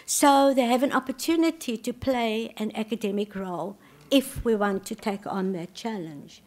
So they have an opportunity to play an academic role if we want to take on that challenge.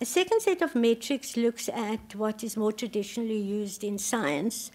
A second set of metrics looks at what is more traditionally used in science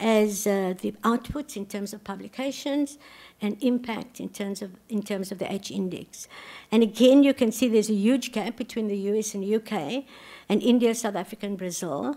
as uh, the outputs in terms of publications and impact in terms of in terms of the H index. And again, you can see there's a huge gap between the US and UK, and India, South Africa, and Brazil.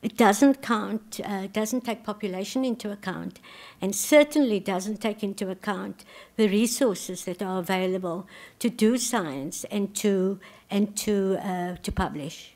It doesn't count, uh, doesn't take population into account, and certainly doesn't take into account the resources that are available to do science and to and to uh, to publish.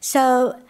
So,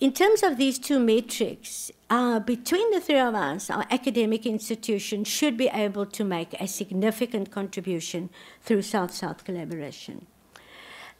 in terms of these two metrics, uh, between the three of us, our academic institution should be able to make a significant contribution through South-South collaboration.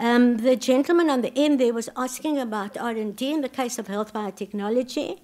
Um, the gentleman on the end there was asking about R&D in the case of health biotechnology.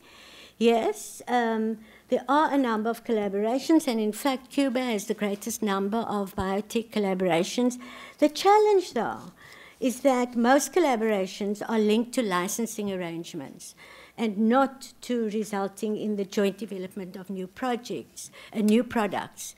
Yes, um, there are a number of collaborations, and in fact, Cuba has the greatest number of biotech collaborations. The challenge, though, is that most collaborations are linked to licensing arrangements and not to resulting in the joint development of new projects and new products.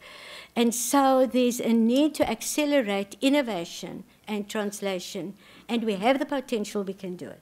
And so there's a need to accelerate innovation and translation, and we have the potential, we can do it.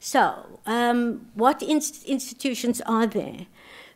So, um, what inst institutions are there?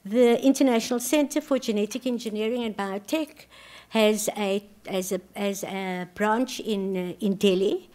The International Center for Genetic Engineering and Biotech has a, as a, as a branch in, uh, in Delhi.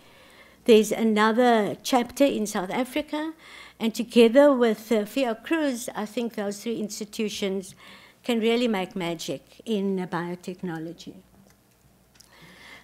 There's another chapter in South Africa, and together with uh, Fiocruz, I think those three institutions can really make magic in uh, biotechnology.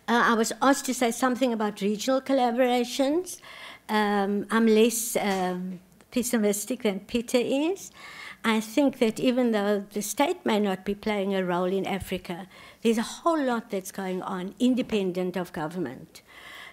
Uh, I was asked to say something about regional collaborations. um, I'm less um, pessimistic than Peter is. I think that even though the state may not be playing a role in Africa, there's a whole lot that's going on independent of government.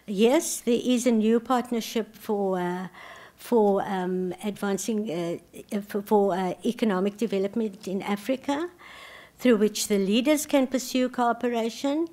Yes, there is a new partnership for. Uh, for um, advancing uh, for, for uh, economic development in Africa, through which the leaders can pursue cooperation.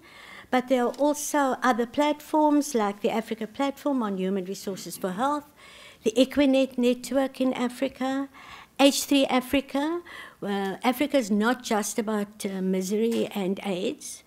But there are also other platforms like the Africa Platform on Human Resources for Health, the Equinet Network in Africa, H3 Africa. Uh, Africa is not just about uh, misery and AIDS.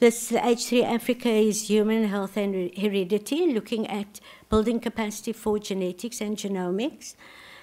This H3 Africa is human health and heredity, looking at building capacity for genetics and genomics.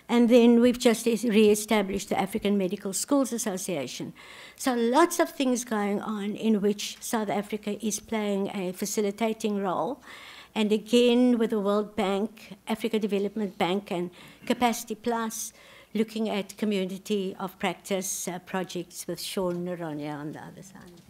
And then we've just re-established the African Medical Schools Association. So lots of things going on in which South Africa is playing a facilitating role. And again, with the World Bank, Africa Development Bank, and Capacity Plus, looking at community of practice uh, projects with Sean Naronia on the other side.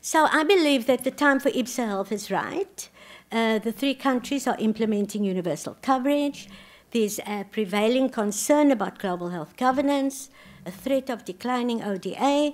So I believe that the time for IBSA Health is right. Uh, the three countries are implementing universal coverage. There's a prevailing concern about global health governance, a threat of declining ODA,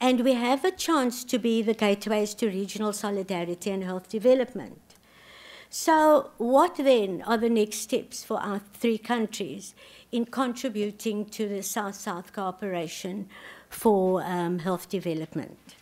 and we have a chance to be the gateways to regional solidarity and health development. So, what then are the next steps for our three countries in contributing to the South South cooperation for um, health development?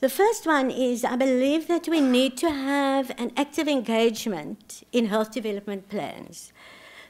The first one is I believe that we need to have an active engagement in health development plans.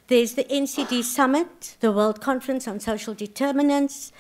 There's the NCD Summit, the World Conference on Social Determinants.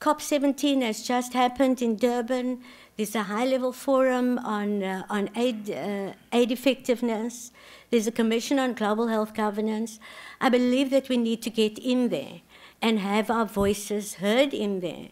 COP17 has just happened in Durban. There's a high level forum on, uh, on aid, uh, aid effectiveness. There's a commission on global health governance. I believe that we need to get in there and have our voices heard in there.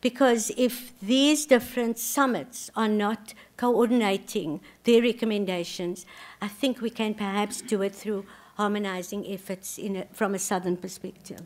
Because if these different summits are not coordinating their recommendations, I think we can perhaps do it through harmonizing efforts a, from a southern perspective.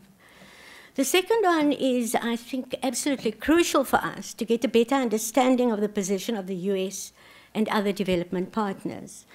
The second one is, I think, absolutely crucial for us to get a better understanding of the position of the US and other development partners.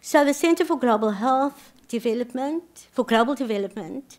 So the Center for Global Health Development, for Global Development,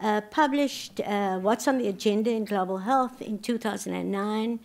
uh, published uh, What's on the Agenda in Global Health in 2009.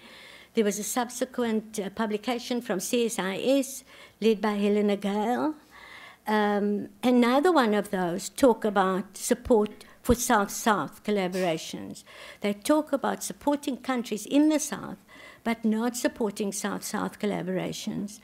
There was a subsequent uh, publication from CSIS led by Helene Gayle. Um, and neither one of those talk about support for South-South collaborations. They talk about supporting countries in the South, but not supporting South-South collaborations.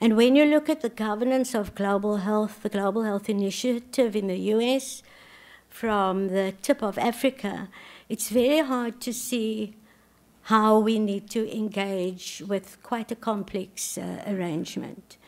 And when you look at the governance of global health, the Global Health Initiative in the US, from the tip of Africa, it's very hard to see how we need to engage with quite a complex uh, arrangement.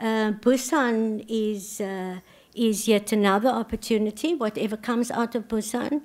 Uh, Busan is, uh, is yet another opportunity. Whatever comes out of Busan,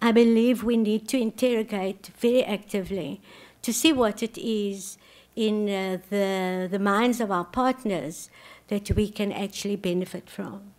I believe we need to interrogate very actively to see what it is in uh, the, the minds of our partners that we can actually benefit from.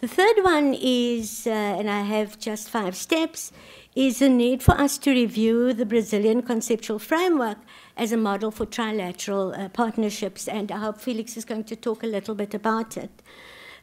The third one is, uh, and I have just five steps, is the need for us to review the Brazilian conceptual framework as a model for trilateral uh, partnerships, and I hope Felix is going to talk a little bit about it.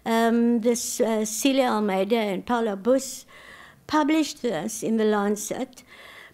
Um, this uh, Celia Almeida and Paulo Buss published this in the Lancet,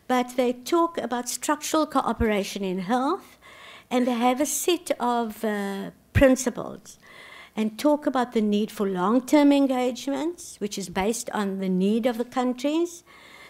but they talk about structural cooperation in health, and they have a set of uh, principles and talk about the need for long term engagements, which is based on the need of the countries,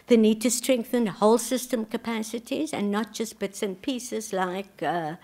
the need to strengthen whole system capacities and not just bits and pieces like uh,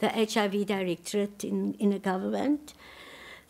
the HIV directorate in, in a government,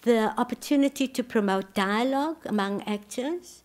the opportunity to promote dialogue among actors.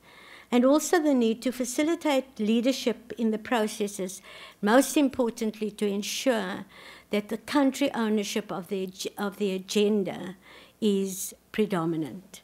And also the need to facilitate leadership in the processes, most importantly, to ensure that the country ownership of the, of the agenda is predominant.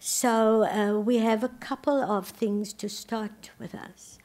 So uh, we have a couple of things to start with us.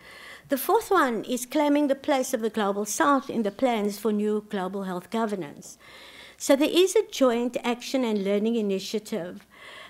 The fourth one is claiming the place of the Global South in the plans for new global health governance. So there is a joint action and learning initiative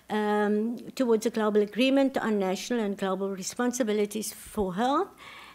um, towards a global agreement on national and global responsibilities for health,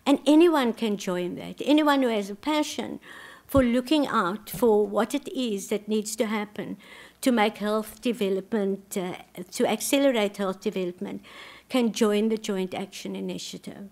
and anyone can join that. Anyone who has a passion for looking out for what it is that needs to happen to make health development, uh, to accelerate health development, can join the Joint Action Initiative.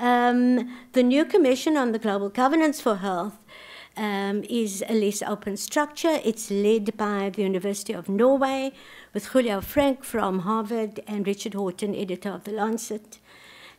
Um, the new Commission on the Global Governance for Health um, is a less open structure. It's led by the University of Norway, with Julio Frenk from Harvard and Richard Horton, editor of The Lancet.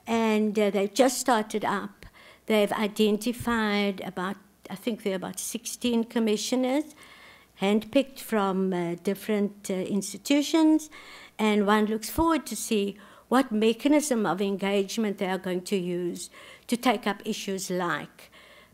And uh, they've just started up. They've identified about, I think there are about 16 commissioners, handpicked from uh, different uh, institutions. And one looks forward to see what mechanism of engagement they are going to use to take up issues like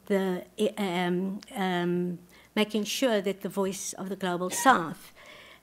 the, um, um, making sure that the voice of the global south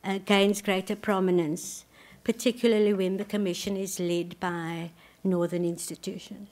uh, gains greater prominence, particularly when the Commission is led by northern institutions.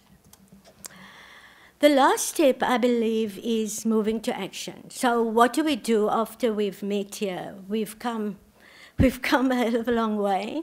The last step, I believe, is moving to action. So, what do we do after we've met here? We've come, we've come a hell of a long way,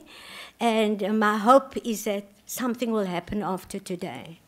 and my hope is that something will happen after today.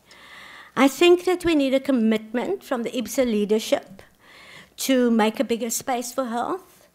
I think that we need a commitment from the IBSA leadership to make a bigger space for health,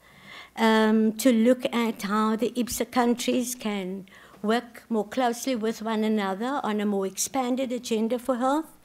um, to look at how the IBSA countries can work more closely with one another on a more expanded agenda for health,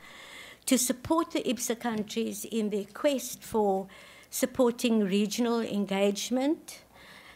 to support the IBSA countries in their quest for supporting regional engagement,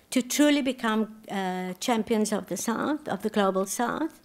to truly become uh, champions of the South, of the global South,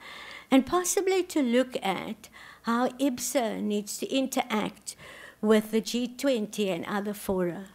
and possibly to look at how IBSA needs to interact with the G20 and other fora.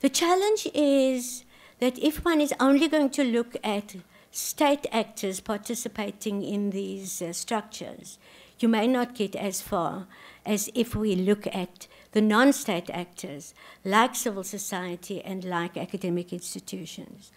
The challenge is that if one is only going to look at state actors participating in these uh, structures, you may not get as far as if we look at the non state actors like civil society and like academic institutions.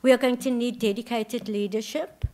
We are going to need dedicated leadership.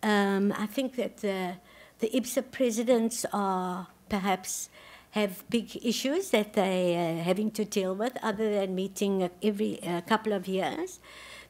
Um, I think that the the IBSA presidents are perhaps have big issues that they are having to deal with other than meeting every uh, couple of years.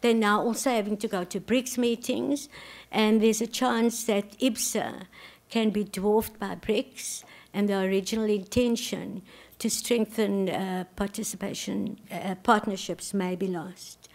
They're now also having to go to BRICS meetings, and there's a chance that IBSA can be dwarfed by BRICS and the original intention to strengthen uh, participation, uh, partnerships may be lost.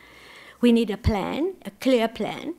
We need a plan, a clear plan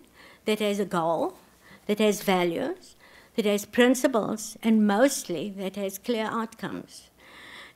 that has a goal, that has values, that has principles, and mostly that has clear outcomes.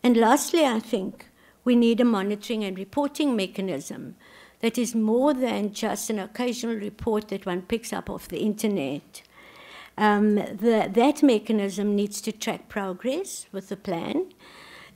And lastly, I think we need a monitoring and reporting mechanism that is more than just an occasional report that one picks up off the internet. Um, the, that mechanism needs to track progress with the plan,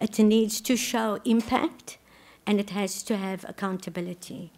it needs to show impact, and it has to have accountability.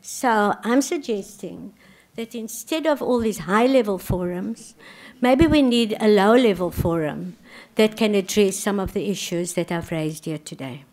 So I'm suggesting that instead of all these high level forums, maybe we need a low level forum that can address some of the issues that I've raised here today.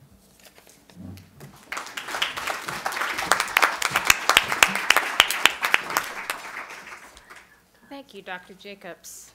Thank you, Dr. Jacobs.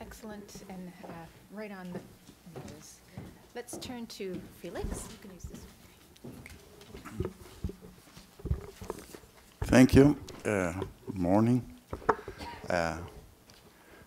Excellent and uh, right on the nose. Let's turn to Felix. You can use this. Thank you. Uh, morning. Uh,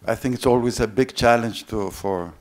I think it's always a big challenge to, for,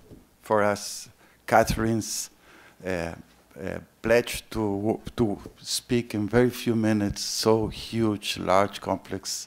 for us, Catherine's uh, uh, pledge to, to speak in very few minutes so huge, large, complex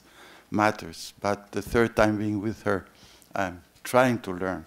matters. But the third time being with her, I'm trying to learn.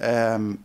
Um,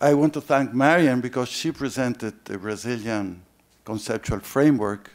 I want to thank Marian because she presented the Brazilian conceptual framework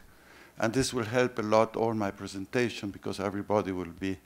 and this will help a lot all my presentation because everybody will be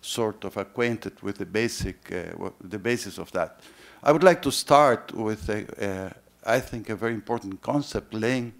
sort of acquainted with the basic, uh, the basis of that. I would like to start with, a, uh, I think, a very important concept laying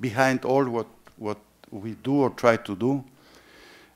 behind all what, what we do or try to do.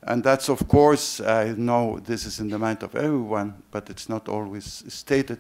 And that's, of course, I know this is in the mind of everyone, but it's not always stated.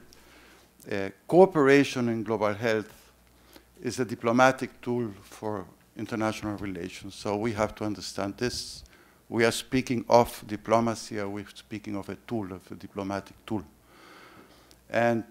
Uh, cooperation in global health is a diplomatic tool for international relations. So we have to understand this. We are speaking of diplomacy, or we're speaking of a tool, of a diplomatic tool. And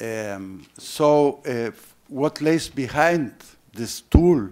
um, so uh, what lays behind this tool,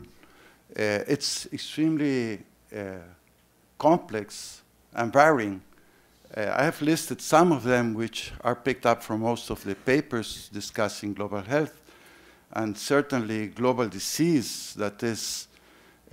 uh, it's extremely uh, complex and varying. Uh, I have listed some of them which are picked up from most of the papers discussing global health and certainly global disease that is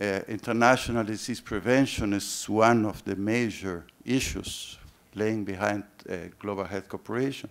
uh, international disease prevention is one of the major issues laying behind uh, global health cooperation.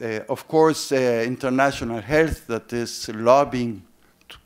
Uh, of course, uh, international health that is lobbying,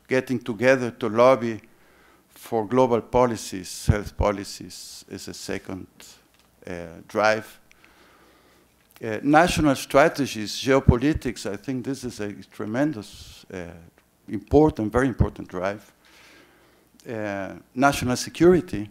getting together to lobby for global policies, health policies, is a second uh, drive. Uh, national strategies, geopolitics, I think this is a tremendous, important, very important drive. Uh, national security,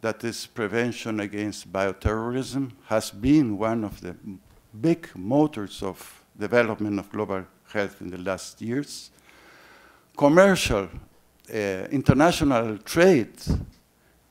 that is prevention against bioterrorism, has been one of the big motors of development of global health in the last years. Commercial, uh, international trade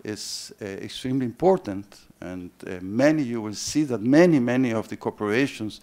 is uh, extremely important, and uh, many, you will see that many, many of the corporations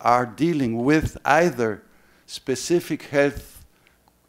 are dealing with either specific health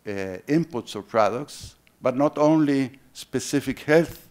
uh, inputs or products, but not only specific health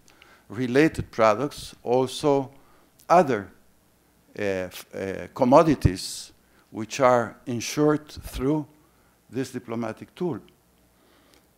related products, also other uh, uh, commodities which are insured through this diplomatic tool,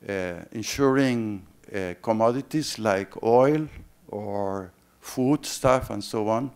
uh, ensuring uh, commodities like oil or food stuff and so on,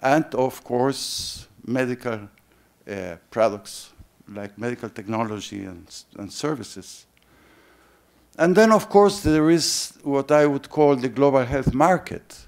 and of course medical uh, products like medical technology and, and services. And then, of course, there is what I would call the global health market.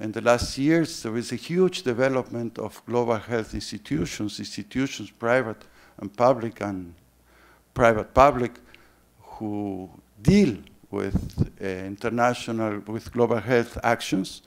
In the last years, there is a huge development of global health institutions, institutions, private and public, and private public, who deal with uh, international, with global health actions.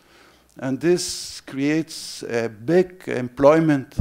And this creates a big employment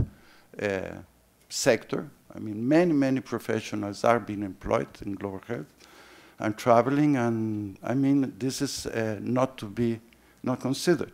uh, sector. I mean, many, many professionals are being employed in global health and traveling, and I mean, this is uh, not to be not considered.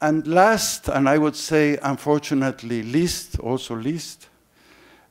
And last, and I would say unfortunately least, also least,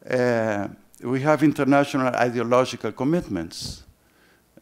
uh, we have international ideological commitments,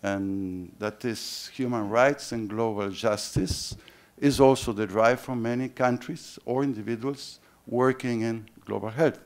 and that is human rights and global justice is also the drive for many countries or individuals working in global health.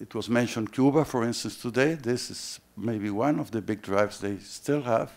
It was mentioned Cuba, for instance, today. This is maybe one of the big drives they still have.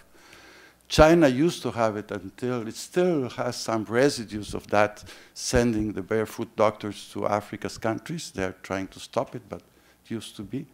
China used to have it until it still has some residues of that, sending the barefoot doctors to Africa's countries. They're trying to stop it, but it used to be.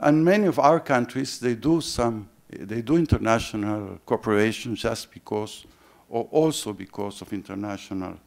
And many of our countries, they do some, they do international cooperation just because, or also because of international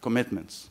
commitments.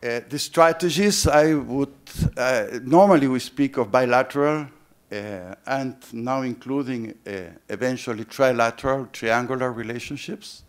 Uh, the strategies I would, uh, normally we speak of bilateral uh, and now including uh, eventually trilateral, triangular relationships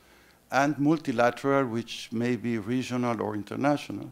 and multilateral, which may be regional or international.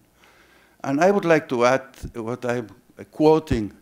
And I would like to add what I'm quoting,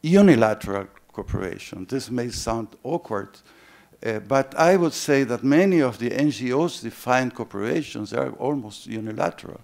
unilateral cooperation. This may sound awkward, uh, but I would say that many of the NGOs define corporations are almost unilateral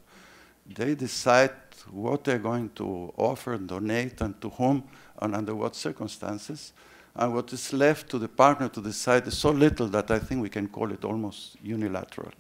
they decide what they're going to offer, donate, and to whom, and under what circumstances. And what is left to the partner to decide is so little that I think we can call it almost unilateral.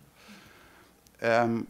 Um,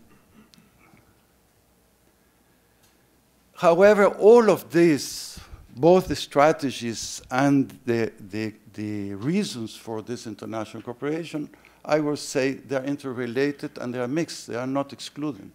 however, all of this, both the strategies and the, the, the reasons for this international cooperation, I will say they're interrelated and they are mixed, they are not excluded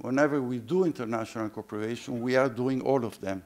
whenever we do international cooperation, we are doing all of them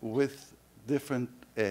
with different uh,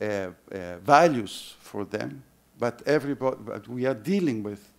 uh, uh, values for them, but, everybody, but we are dealing with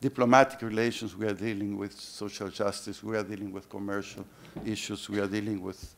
diplomatic relations, we are dealing with social justice, we are dealing with commercial issues, we are dealing with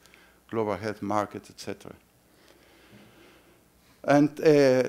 global health markets, etc. And uh,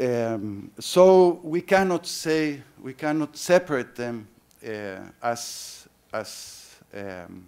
um, so we cannot say, we cannot separate them uh, as as um,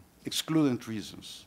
reasons.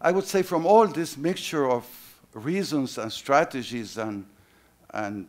I would say from all this mixture of reasons and strategies and, and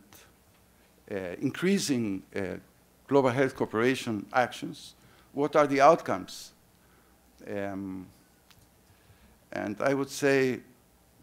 uh, increasing uh, global health cooperation actions, what are the outcomes? Um, and I would say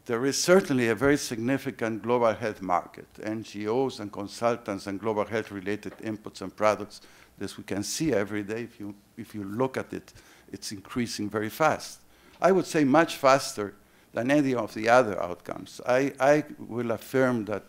there is certainly a very significant global health market. NGOs and consultants and global health related inputs and products this we can see every day. If you, if you look at it, it's increasing very fast. I would say much faster than any of the other outcomes. I, I will affirm that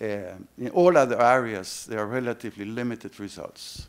uh, in all other areas, there are relatively limited results.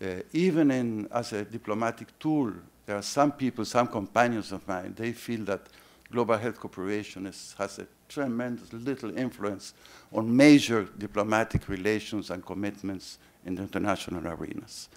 Uh, even in, as a diplomatic tool, there are some people, some companions of mine, they feel that global health cooperation is, has a tremendous little influence on major diplomatic relations and commitments in the international arenas.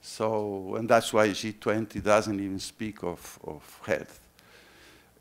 So, and that's why G20 doesn't even speak of, of health.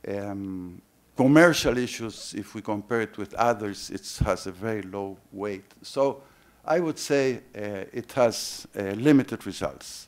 Um, commercial issues, if we compare it with others, it has a very low weight. So I would say uh, it has uh, limited results.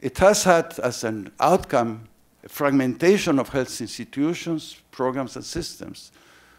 It has had as an outcome fragmentation of health institutions, programs, and systems.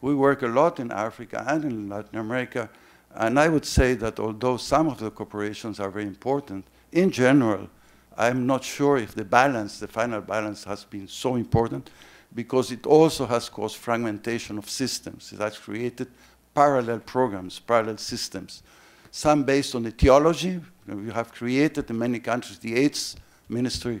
We work a lot in Africa and in Latin America, and I would say that although some of the corporations are very important, in general, I'm not sure if the balance, the final balance, has been so important because it also has caused fragmentation of systems. It has created parallel programs, parallel systems. Some based on the theology. We have created in many countries the AIDS ministry,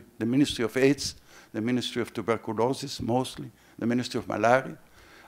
the Ministry of AIDS, the Ministry of Tuberculosis mostly, the Ministry of Malaria,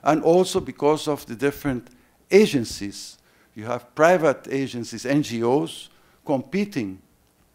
and also because of the different agencies. You have private agencies, NGOs, competing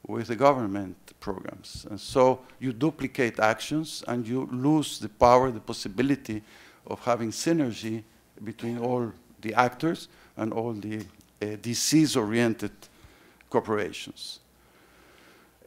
with the government programs. And so you duplicate actions and you lose the power, the possibility of having synergy between all the actors and all the uh, disease-oriented corporations.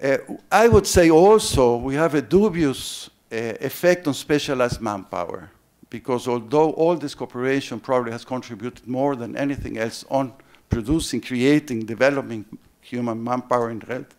Uh, I would say also we have a dubious uh, effect on specialized manpower because although all this cooperation probably has contributed more than anything else on producing, creating, developing human manpower in health,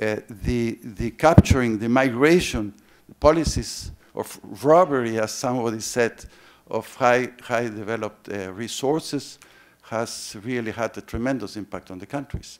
uh, the, the capturing, the migration, the policies of robbery, as somebody said, of high, high developed uh, resources has really had a tremendous impact on the countries.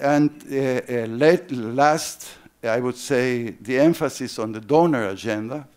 And uh, uh, late, last, I would say the emphasis on the donor agenda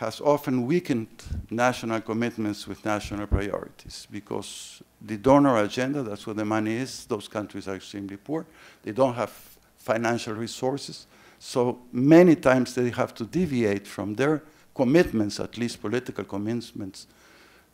has often weakened national commitments with national priorities because the donor agenda, that's where the money is, those countries are extremely poor. They don't have financial resources. So many times they have to deviate from their commitments, at least political commitments,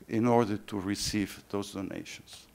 in order to receive those donations.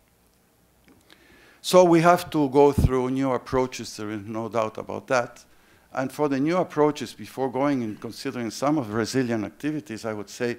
So we have to go through new approaches, there is no doubt about that. And for the new approaches, before going and considering some of the resilient activities, I would say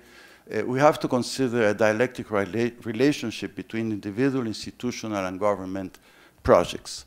uh, we have to consider a dialectic rela relationship between individual, institutional, and government projects.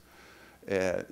Uh,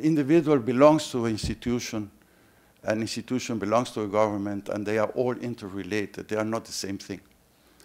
individual belongs to an institution, an institution belongs to a government, and they are all interrelated. They are not the same thing.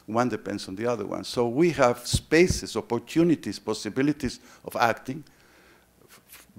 One depends on the other one. So we have spaces, opportunities, possibilities of acting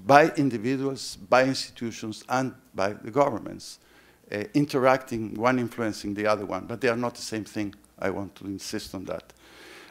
by individuals, by institutions, and by the governments, uh, interacting, one influencing the other one. But they are not the same thing. I want to insist on that.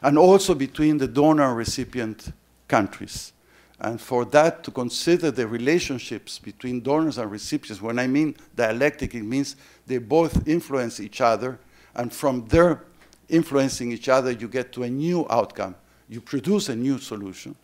And also between the donor and recipient countries. And for that to consider the relationships between donors and recipients, when I mean dialectic, it means they both influence each other, and from their influencing each other, you get to a new outcome. You produce a new solution.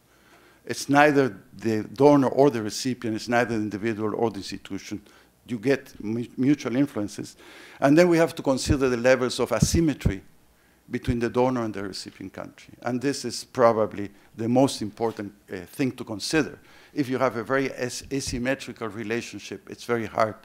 It's neither the donor or the recipient, it's neither the individual or the institution. You get mutual influences. And then we have to consider the levels of asymmetry between the donor and the recipient country. And this is probably the most important uh, thing to consider. If you have a very as asymmetrical relationship, it's very hard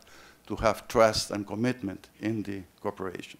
to have trust and commitment in the cooperation.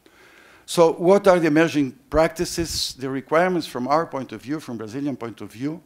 So what are the emerging practices? The requirements from our point of view, from Brazilian point of view,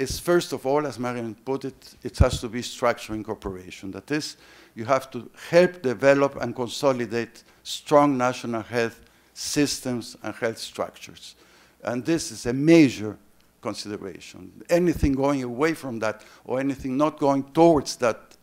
is first of all, as Marian put it, it has to be structuring cooperation. That is, you have to help develop and consolidate strong national health systems and health structures. And this is a major consideration. Anything going away from that or anything not going towards that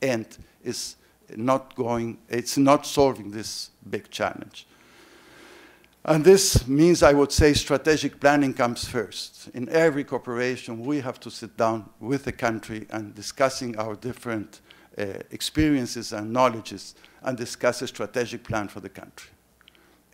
end is not going, it's not solving this big challenge. And this means, I would say, strategic planning comes first. In every cooperation, we have to sit down with the country and discussing our different uh, experiences and knowledges and discuss a strategic plan for the country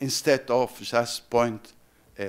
instead of just point uh,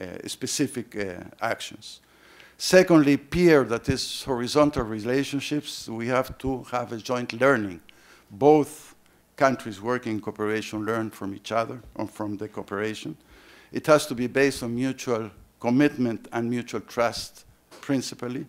uh, specific uh, actions. Secondly, peer, that is horizontal relationships, we have to have a joint learning, both countries working in cooperation learn from each other or from the cooperation. It has to be based on mutual commitment and mutual trust, principally.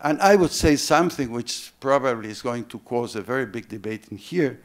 And I would say something which probably is going to cause a very big debate in here.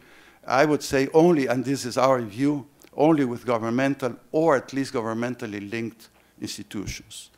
I would say only, and this is our view, only with governmental or at least governmentally linked institutions.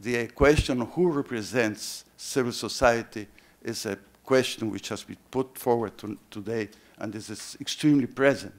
The question of who represents civil society is a question which has been put forward to, today, and this is extremely present.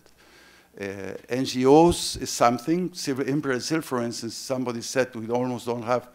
Uh, NGOs is something. In Brazil, for instance, somebody said we almost don't have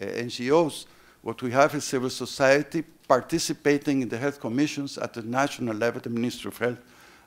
uh, NGOs. What we have is civil society participating in the health commissions at the national level, the Ministry of Health,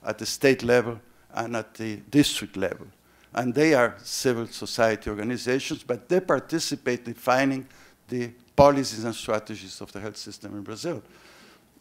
at the state level, and at the district level. And they are civil society organizations, but they participate defining the policies and strategies of the health system in Brazil.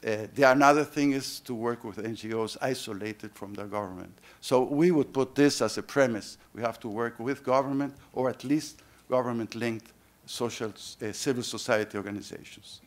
Uh, the another thing is to work with NGOs isolated from the government. So we would put this as a premise. We have to work with government or at least government-linked social, uh, civil society organizations.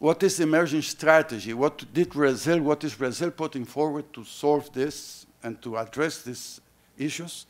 What is the emerging strategy? What did Brazil, what is Brazil putting forward to solve this and to address these issues?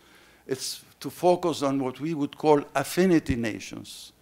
It's to focus on what we would call affinity nations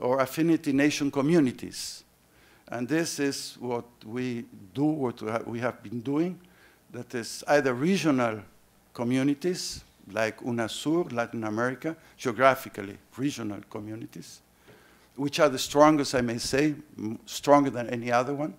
or affinity nation communities. And this is what we do, what we have been doing. That is either regional communities, like UNASUR, Latin America, geographically regional communities, which are the strongest, I may say, stronger than any other one.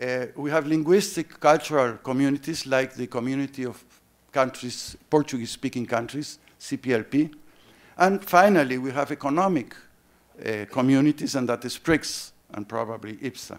Uh, we have linguistic cultural communities like the community of countries, Portuguese-speaking countries, CPLP. And finally, we have economic uh, communities, and that is BRICS, and probably IBSA.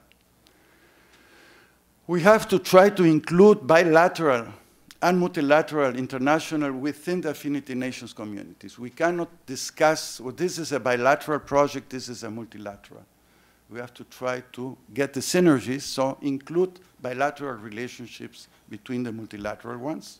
We have to try to include bilateral and multilateral international within the affinity nations communities. We cannot discuss, well, this is a bilateral project, this is a multilateral. We have to try to get the synergies, so include bilateral relationships between the multilateral ones.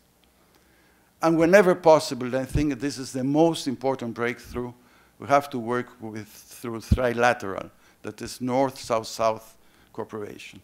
And whenever possible, I think this is the most important breakthrough, we have to work with through trilateral that is North-South-South cooperation.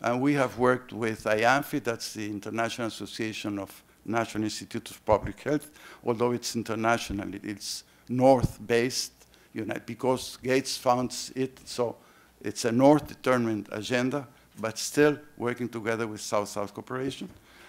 And we have worked with IANPHI, that's the International Association of National Institutes of Public Health, although it's international, it's north-based, because Gates founds it, so it's a north-determined agenda, but still working together with South-South cooperation.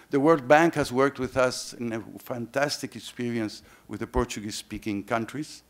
The World Bank has worked with us in a fantastic experience with the Portuguese-speaking countries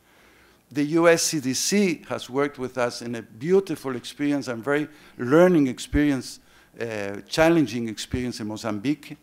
the US CDC has worked with us in a beautiful experience and very learning experience, uh, challenging experience in Mozambique.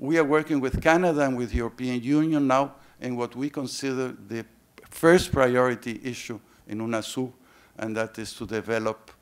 We are working with Canada and with the European Union now in what we consider the first priority issue in UNASUR, and that is to develop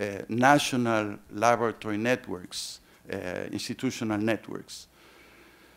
uh, national laboratory networks, uh, institutional networks.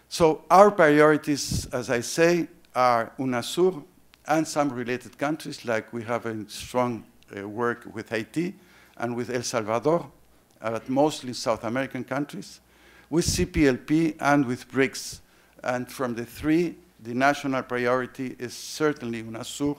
So our priorities, as I say, are UNASUR, and some related countries, like we have a strong uh, work with Haiti and with El Salvador, uh, but mostly South American countries, with CPLP and with BRICS. And from the three, the national priority is certainly UNASUR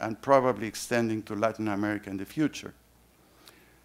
and probably extending to Latin America in the future.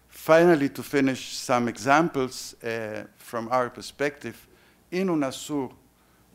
Finally, to finish some examples uh, from our perspective, in UNASUR,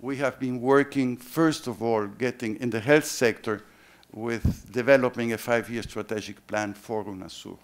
we have been working, first of all, getting in the health sector with developing a five-year strategic plan for UNASUR.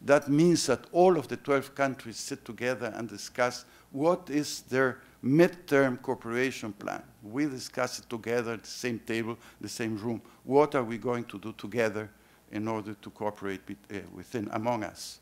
That means that all of the 12 countries sit together and discuss what is their midterm cooperation plan. We discuss it together at the same table, the same room. What are we going to do together in order to cooperate uh, within, among us?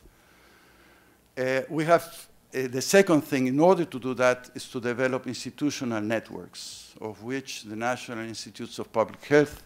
Uh, we have uh, the second thing, in order to do that, is to develop institutional networks, of which the National Institutes of Public Health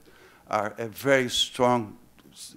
are a very strong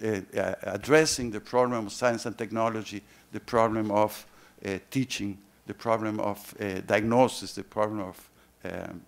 uh, uh, addressing the problem of science and technology, the problem of uh, teaching, the problem of uh, diagnosis, the problem of um,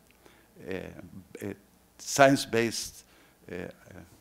uh, science-based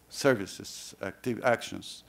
services, active actions.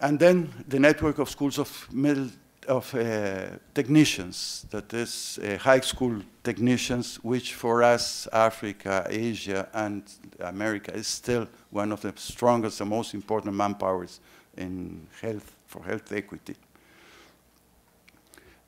And then the network of schools of middle of uh, technicians, that is uh, high school technicians, which for us, Africa, Asia, and America is still one of the strongest and most important manpowers in health, for health equity.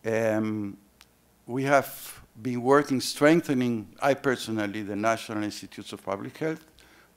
Um, we have been working, strengthening, I personally, the National Institutes of Public Health.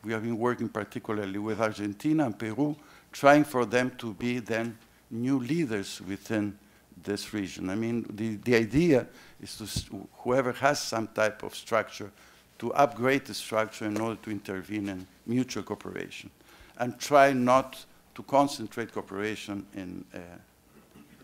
We have been working particularly with Argentina and Peru, trying for them to be then new leaders within this region. I mean, the, the idea is to, whoever has some type of structure, to upgrade the structure in order to intervene in mutual cooperation and try not to concentrate cooperation in, uh,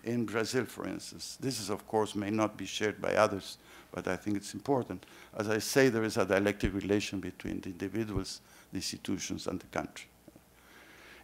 in Brazil, for instance. This is, of course, may not be shared by others, but I think it's important. As I say, there is a dialectic relation between the individuals, the institutions, and the country.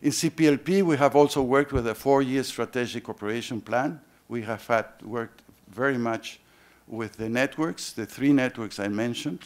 In CPLP, we have also worked with a four-year strategic cooperation plan. We have had worked very much with the networks, the three networks I mentioned,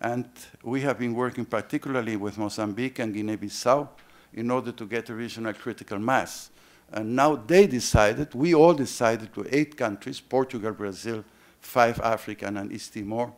and we have been working particularly with Mozambique and Guinea-Bissau in order to get a regional critical mass. And now they decided, we all decided to eight countries, Portugal, Brazil, five African and East Timor,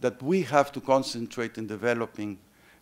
that we have to concentrate in developing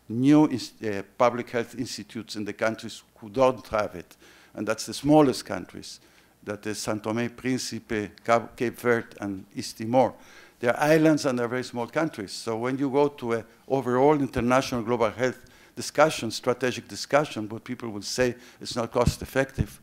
new uh, public health institutes in the countries who don't have it. And that's the smallest countries. That is San Tomé, Principe, Cape Verde, and East Timor. They're islands and they're very small countries. So when you go to an overall international global health discussion, strategic discussion, what people will say it's not cost effective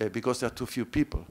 uh, because there are too few people.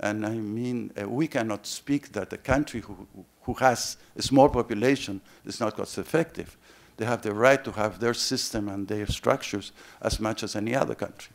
And I mean, uh, we cannot speak that a country who, who has a small population is not cost effective. They have the right to have their system and their structures as much as any other country.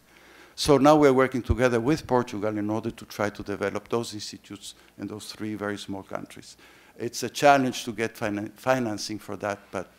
So now we're working together with Portugal in order to try to develop those institutes in those three very small countries. It's a challenge to get finan financing for that, but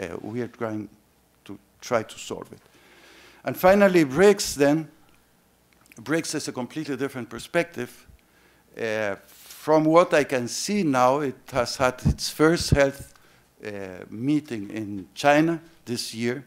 uh, we are trying to try to solve it. And finally, BRICS then. BRICS is a completely different perspective. Uh, from what I can see now, it has had its first health uh, meeting in China this year.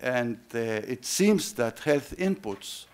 And uh, it seems that health inputs,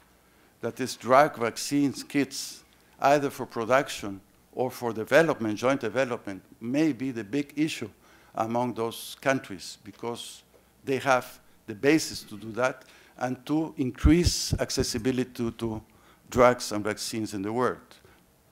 that is drug, vaccines, kits, either for production or for development, joint development, may be the big issue among those countries because they have the basis to do that and to increase accessibility to, to drugs and vaccines in the world,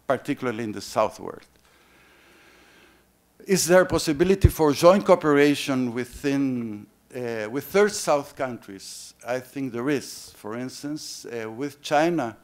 particularly in the South world. Is there a possibility for joint cooperation within, uh, with third South countries? I think there is. For instance, uh, with China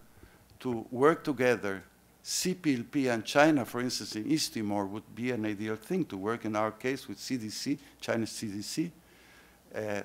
to work together, CPLP and China, for instance, in East Timor would be an ideal thing to work in our case with CDC, China's CDC, uh,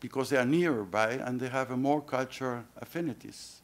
because they are nearby and they have more cultural affinities.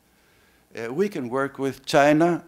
Uh, we can work with China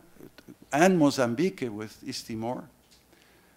and Mozambique with East Timor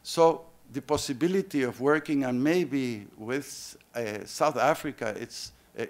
so the possibility of working and maybe with uh, South Africa, it's a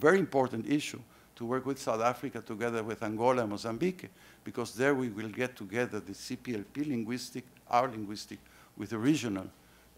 very important issue to work with South Africa together with Angola and Mozambique, because there we will get together the CPLP linguistic, our linguistic, with the regional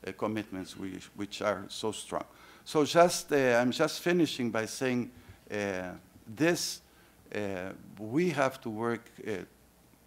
uh, commitments which, which, are so strong. So just, uh, I'm just finishing by saying uh, this, uh, we have to work, uh,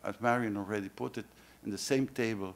as Marian already put it, in the same table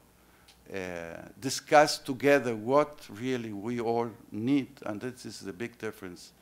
discuss together what really we all need, and this is the big difference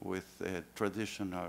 with uh, traditional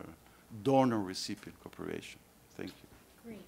donor-recipient cooperation. Thank you. Great.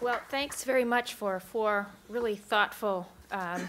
Well, thanks very much for four really thoughtful um,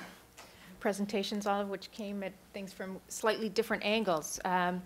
presentations, all of which came at things from slightly different angles. Um,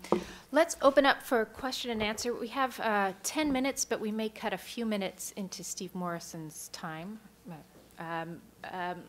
let's open up for question and answer. We have uh, 10 minutes, but we may cut a few minutes into Steve Morrison's time. Um, um,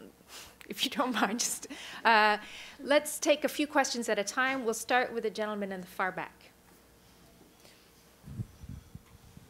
if you don't mind, just uh, let's take a few questions at a time. We'll start with the gentleman in the far back.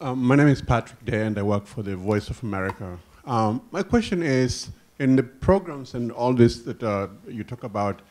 Um, my name is Patrick Day, and I work for the Voice of America. Um, my question is, in the programs and all this that uh, you talk about,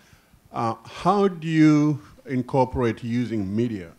uh, how do you incorporate using media?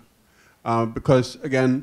Uh, because again,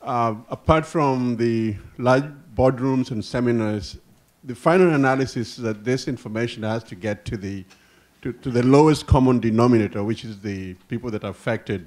uh, apart from the large boardrooms and seminars, the final analysis is that this information has to get to the to, to the lowest common denominator, which is the people that are affected.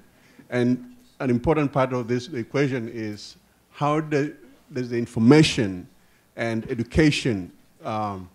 And an important part of this equation is how the, does the information and education um,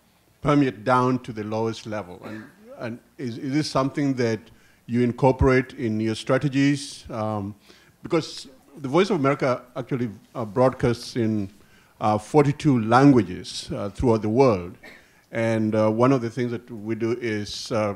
permeate down to the lowest level. And, and is, is this something that you incorporate in your strategies? Um, because the Voice of America actually uh, broadcasts in uh, 42 languages uh, throughout the world. And uh, one of the things that we do is uh,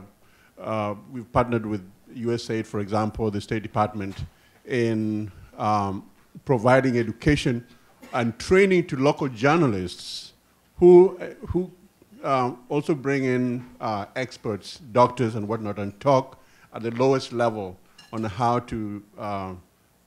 uh, we've partnered with USAID, for example, the State Department, in um, providing education and training to local journalists who, who um, also bring in uh, experts, doctors and whatnot, and talk at the lowest level on how to, uh,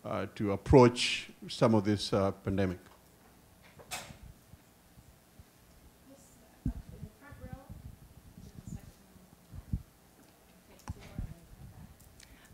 uh, to approach some of this uh, pandemic.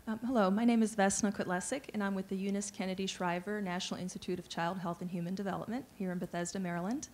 Um, hello, my name is Vesna Kutlesic, and I'm with the Eunice Kennedy Shriver National Institute of Child Health and Human Development here in Bethesda, Maryland.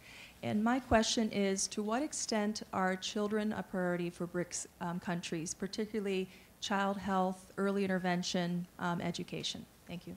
And my question is to what extent are children a priority for BRICS um, countries, particularly child health, early intervention, um, education? Thank you.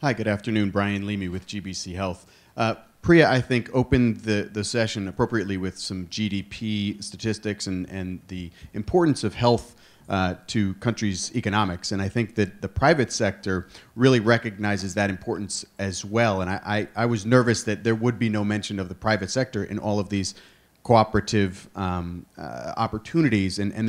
Hi, good afternoon. Brian Leamy with GBC Health. Uh, Priya, I think, opened the, the session appropriately with some GDP statistics and, and the importance of health uh, to countries' economics. And I think that the private sector really recognizes that importance as well. And I, I, I was nervous that there would be no mention of the private sector in all of these cooperative um, uh, opportunities. And, and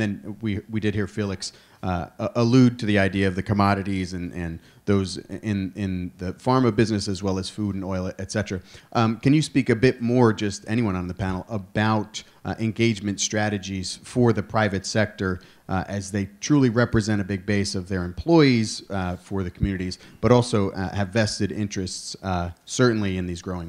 then we, we did hear Felix uh, allude to the idea of the commodities and, and those in, in the pharma business as well as food and oil, et cetera. Um, can you speak a bit more, just anyone on the panel, about uh, engagement strategies for the private sector uh, as they truly represent a big base of their employees uh, for the communities, but also uh, have vested interests, uh, certainly in these growing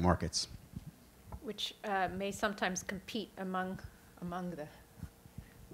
markets? Which uh, may sometimes compete among, among the,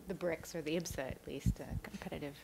the BRICS or the IBSA at least, competitive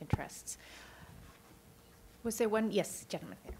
interests. Was there one? Yes, gentleman there.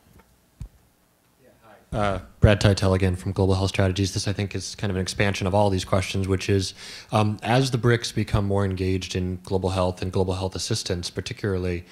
Uh, Brad Teitel again from Global Health Strategies. This, I think, is kind of an expansion of all these questions, which is um, as the BRICS become more engaged in global health and global health assistance, particularly,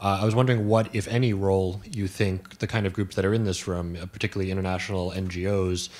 uh, I was wondering what, if any, role you think the kind of groups that are in this room, uh, particularly international NGOs,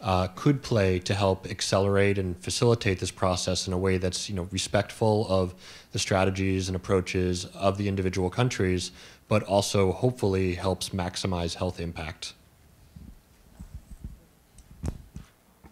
uh, could play to help accelerate and facilitate this process in a way that's you know respectful of the strategies and approaches of the individual countries, but also hopefully helps maximize health impact.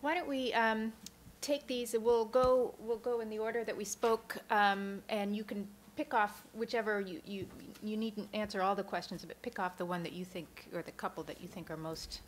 Why don't we um, take these, we'll go, we'll go in the order that we spoke, um, and you can pick off whichever you, you, you needn't answer all the questions, but pick off the one that you think, or the couple that you think are most,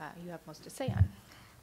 uh, you have most to say on.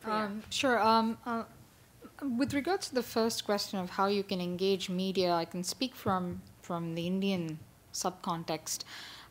Um, sure. Um, uh, with regards to the first question of how you can engage media, I can speak from, from the Indian subcontext,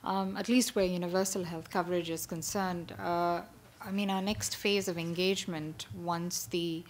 um, at least where universal health coverage is concerned. Uh, I mean, our next phase of engagement, once the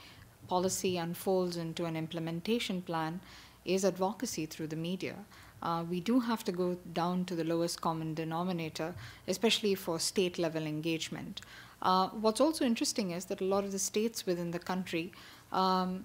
policy unfolds into an implementation plan, is advocacy through the media. Uh, we do have to go down to the lowest common denominator, especially for state level engagement. Uh, what's also interesting is that a lot of the states within the country um,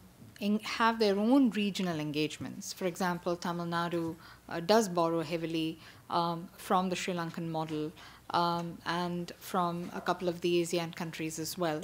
have their own regional engagements. For example, Tamil Nadu uh, does borrow heavily um, from the Sri Lankan model um, and from a couple of the ASEAN countries as well.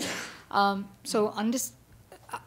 Um, so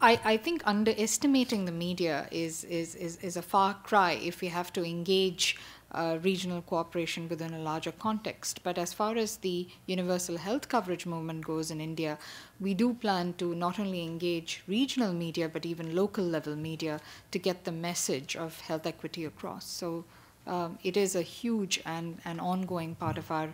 I, I, think underestimating the media is, is, is, is, a far cry if we have to engage uh, regional cooperation within a larger context. But as far as the universal health coverage movement goes in India, we do plan to not only engage regional media, but even local level media to get the message of health equity across. So um, it is a huge and, an ongoing part of our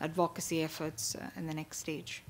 advocacy efforts uh, in the next stage.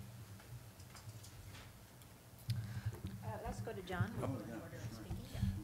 Uh, let's go to John.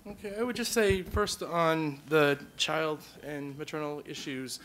Okay, I would just say first on the child and maternal issues,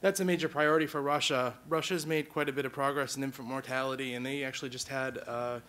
that's a major priority for Russia. Russia's made quite a bit of progress in infant mortality, and they actually just had an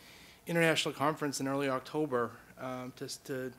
international conference in early October um, just to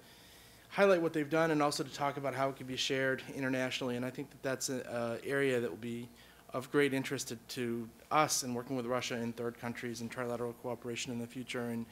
highlight what they've done and also to talk about how it can be shared internationally. And I think that that's an area that will be of great interest to, to, us in working with Russia in third countries and trilateral cooperation in the future. And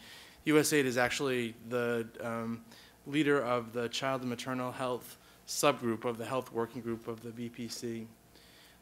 USAID is actually the um, leader of the child and maternal health subgroup of the health working group of the BPC.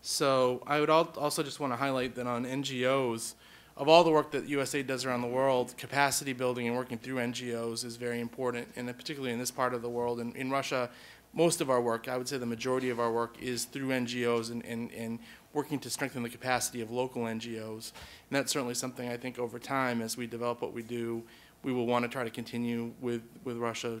So I would also just want to highlight that on NGOs, of all the work that USA does around the world, capacity building and working through NGOs is very important, and particularly in this part of the world. In, in Russia, most of our work, I would say the majority of our work, is through NGOs and, and, and working to strengthen the capacity of local NGOs. And that's certainly something I think over time, as we develop what we do, we will want to try to continue with, with Russia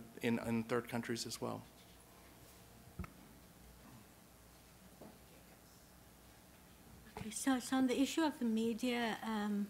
in, in third countries as well. Okay, so, so on the issue of the media, um,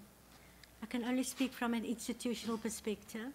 I can only speak from an institutional perspective.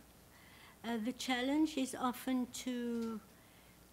Uh, the challenge is often to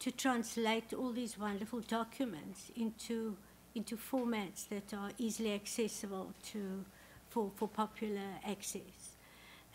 to translate all these wonderful documents into into formats that are easily accessible to for, for popular access.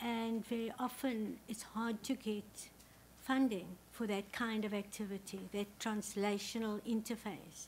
And very often it's hard to get funding for that kind of activity, that translational interface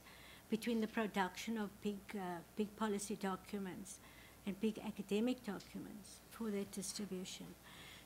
between the production of big, uh, big policy documents and big academic documents for their distribution.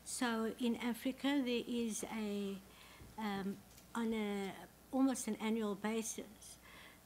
So in Africa, there is a, um, on a almost an annual basis,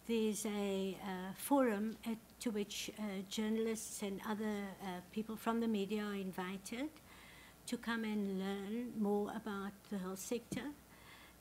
there's a uh, forum at, to which uh, journalists and other uh, people from the media are invited to come and learn more about the health sector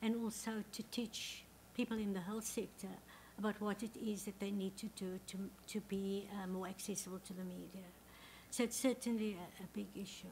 and also to teach people in the health sector about what it is that they need to do to, to be uh, more accessible to the media. So it's certainly a, a big issue.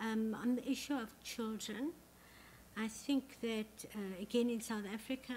Um, on the issue of children, I think that, uh, again, in South Africa,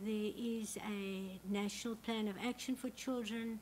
there is a national plan of action for children.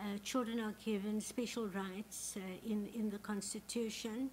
Uh, children are given special rights uh, in, in the Constitution,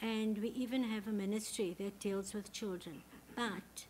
and we even have a ministry that deals with children. But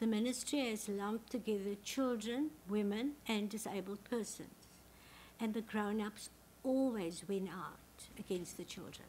the ministry has lumped together children, women, and disabled persons. And the grown ups always win out against the children.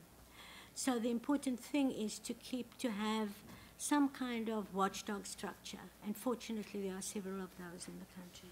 So the important thing is to keep, to have some kind of watchdog structure. And fortunately, there are several of those in the country.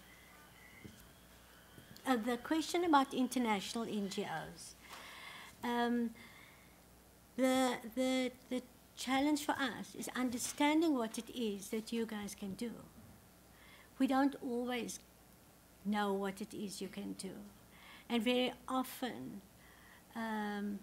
Uh, the question about international NGOs. Um, the, the, the challenge for us is understanding what it is that you guys can do. We don't always know what it is you can do. And very often, um,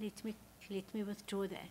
let, me, let me withdraw that.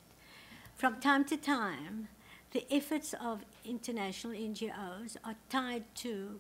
From time to time, the efforts of international NGOs are tied to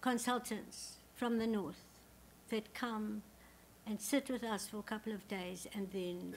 consultants from the north that come and sit with us for a couple of days and then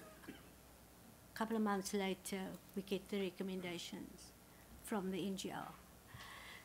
couple of months later, we get the recommendations from the NGO.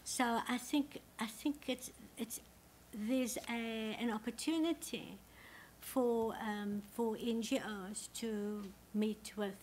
So I think I think it's it's there's a, an opportunity for um, for NGOs to meet with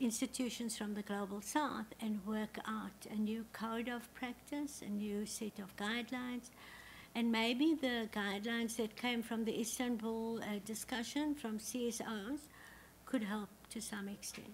institutions from the global south and work out a new code of practice, a new set of guidelines, and maybe the guidelines that came from the Istanbul uh, discussion from CSOs could help to some extent.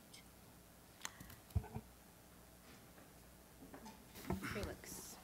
Felix.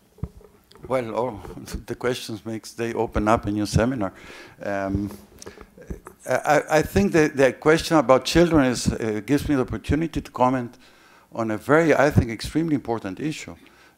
Well, oh, the questions makes they open up a new seminar. Um, I, I, think the, the question about children is, uh, gives me the opportunity to comment on a very, I think, extremely important issue.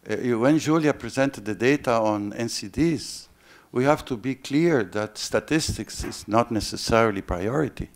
Uh, when Julia presented the data on NCDs, we have to be clear that statistics is not necessarily priority.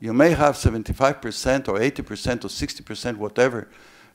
You may have 75% or 80% or 60%, whatever,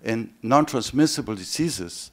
in non-transmissible diseases,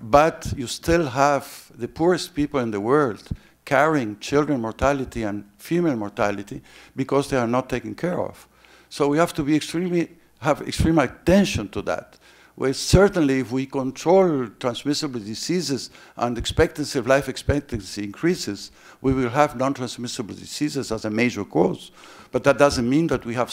but you still have the poorest people in the world carrying children mortality and female mortality because they are not taken care of. So we have to be extremely, have extreme attention to that. Where certainly if we control transmissible diseases and expectancy of life expectancy increases, we will have non-transmissible diseases as a major cause. But that doesn't mean that we have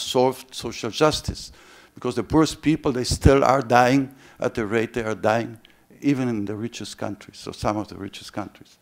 solved social justice, because the poorest people, they still are dying at the rate they are dying, even in the richest countries, so some of the richest countries.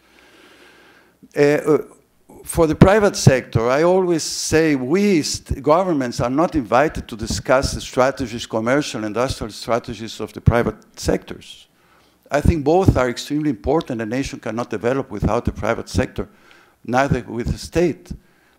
Uh, uh, for the private sector, I always say we, governments, are not invited to discuss the strategies, commercial, industrial strategies of the private sectors. I think both are extremely important. A nation cannot develop without the private sector, neither with the state.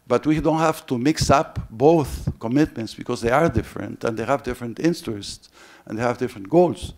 But we don't have to mix up both commitments because they are different and they have different interests and they have different goals.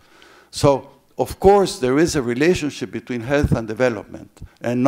So, of course, there is a relationship between health and development, and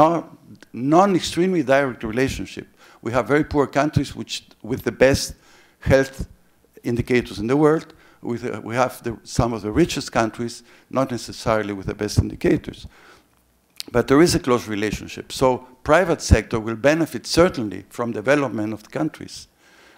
non-extremely direct relationship. We have very poor countries which, with the best health indicators in the world, we have the, some of the richest countries, not necessarily with the best indicators. But there is a close relationship. So private sector will benefit certainly from development of the countries.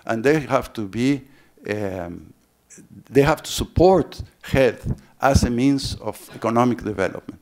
And they have to be, um, they have to support health as a means of economic development.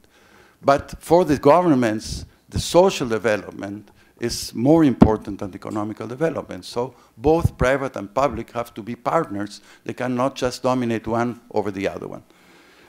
But for the governments, the social development is more important than economical development. So both private and public have to be partners. They cannot just dominate one over the other one.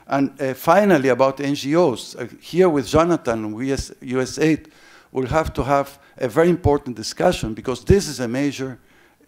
And uh, finally, about NGOs, uh, here with Jonathan, we as USAID will have to have a very important discussion because this is a major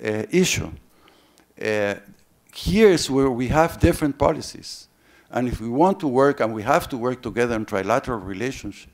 uh, issue. Uh, here is where we have different policies. And if we want to work, and we have to work together in trilateral relations,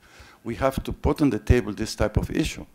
we have to put on the table this type of issue.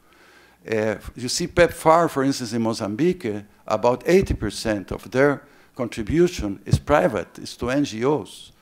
Uh, you see PEPFAR, for instance, in Mozambique, about 80% of their contribution is private, is to NGOs.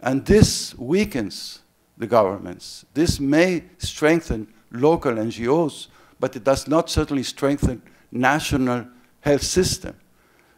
And this weakens the governments. This may strengthen local NGOs, but it does not certainly strengthen national health system.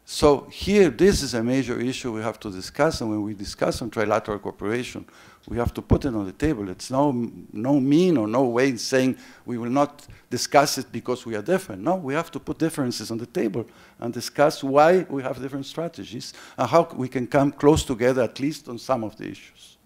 So here, this is a major issue we have to discuss, and when we discuss on trilateral cooperation, we have to put it on the table. It's no, no mean or no way in saying we will not discuss it because we are different. No, we have to put differences on the table and discuss why we have different strategies and how we can come close together at least on some of the issues.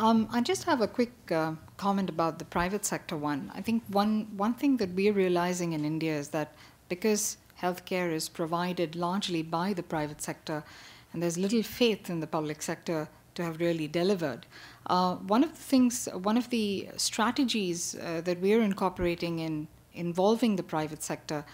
Um, I just have a quick uh, comment about the private sector one. I think one, one thing that we're realizing in India is that because healthcare is provided largely by the private sector, and there's little faith in the public sector to have really delivered. Uh, one of the things, one of the strategies uh, that we're incorporating in involving the private sector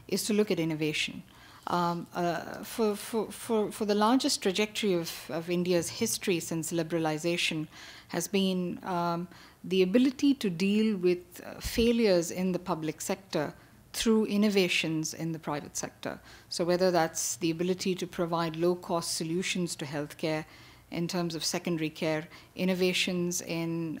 is to look at innovation. Um, uh, for, for, for, for the largest trajectory of, of India's history since liberalization has been um, the ability to deal with uh, failures in the public sector through innovations in the private sector. So whether that's the ability to provide low-cost solutions to healthcare in terms of secondary care, innovations in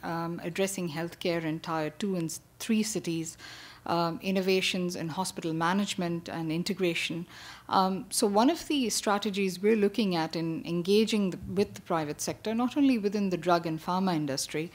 um, addressing healthcare in tier two and three cities, um, innovations in hospital management and integration. Um, so one of the strategies we're looking at in engaging the, with the private sector, not only within the drug and pharma industry,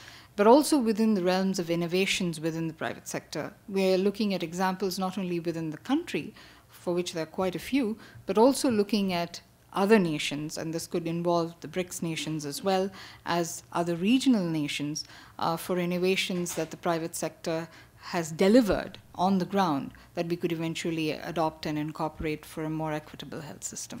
but also within the realms of innovations within the private sector. We're looking at examples not only within the country, for which there are quite a few, but also looking at other nations, and this could involve the BRICS nations as well as other regional nations, uh, for innovations that the private sector has delivered on the ground that we could eventually adopt and incorporate for a more equitable health system.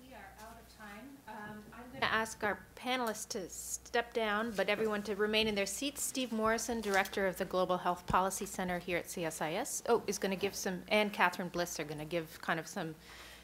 We are out of time. Um, I'm going to ask our panelists to step down, but everyone to remain in their seats. Steve Morrison, Director of the Global Health Policy Center here at CSIS, oh, is going to give some, and Katherine Bliss are going to give kind of some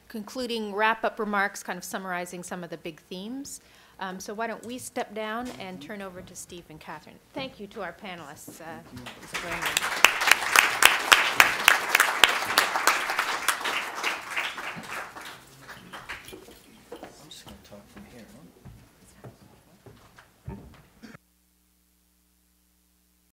concluding wrap-up remarks, kind of summarizing some of the big themes. Um, so why don't we step down and turn over to Steve and Katherine. Thank you to our panelists. Uh,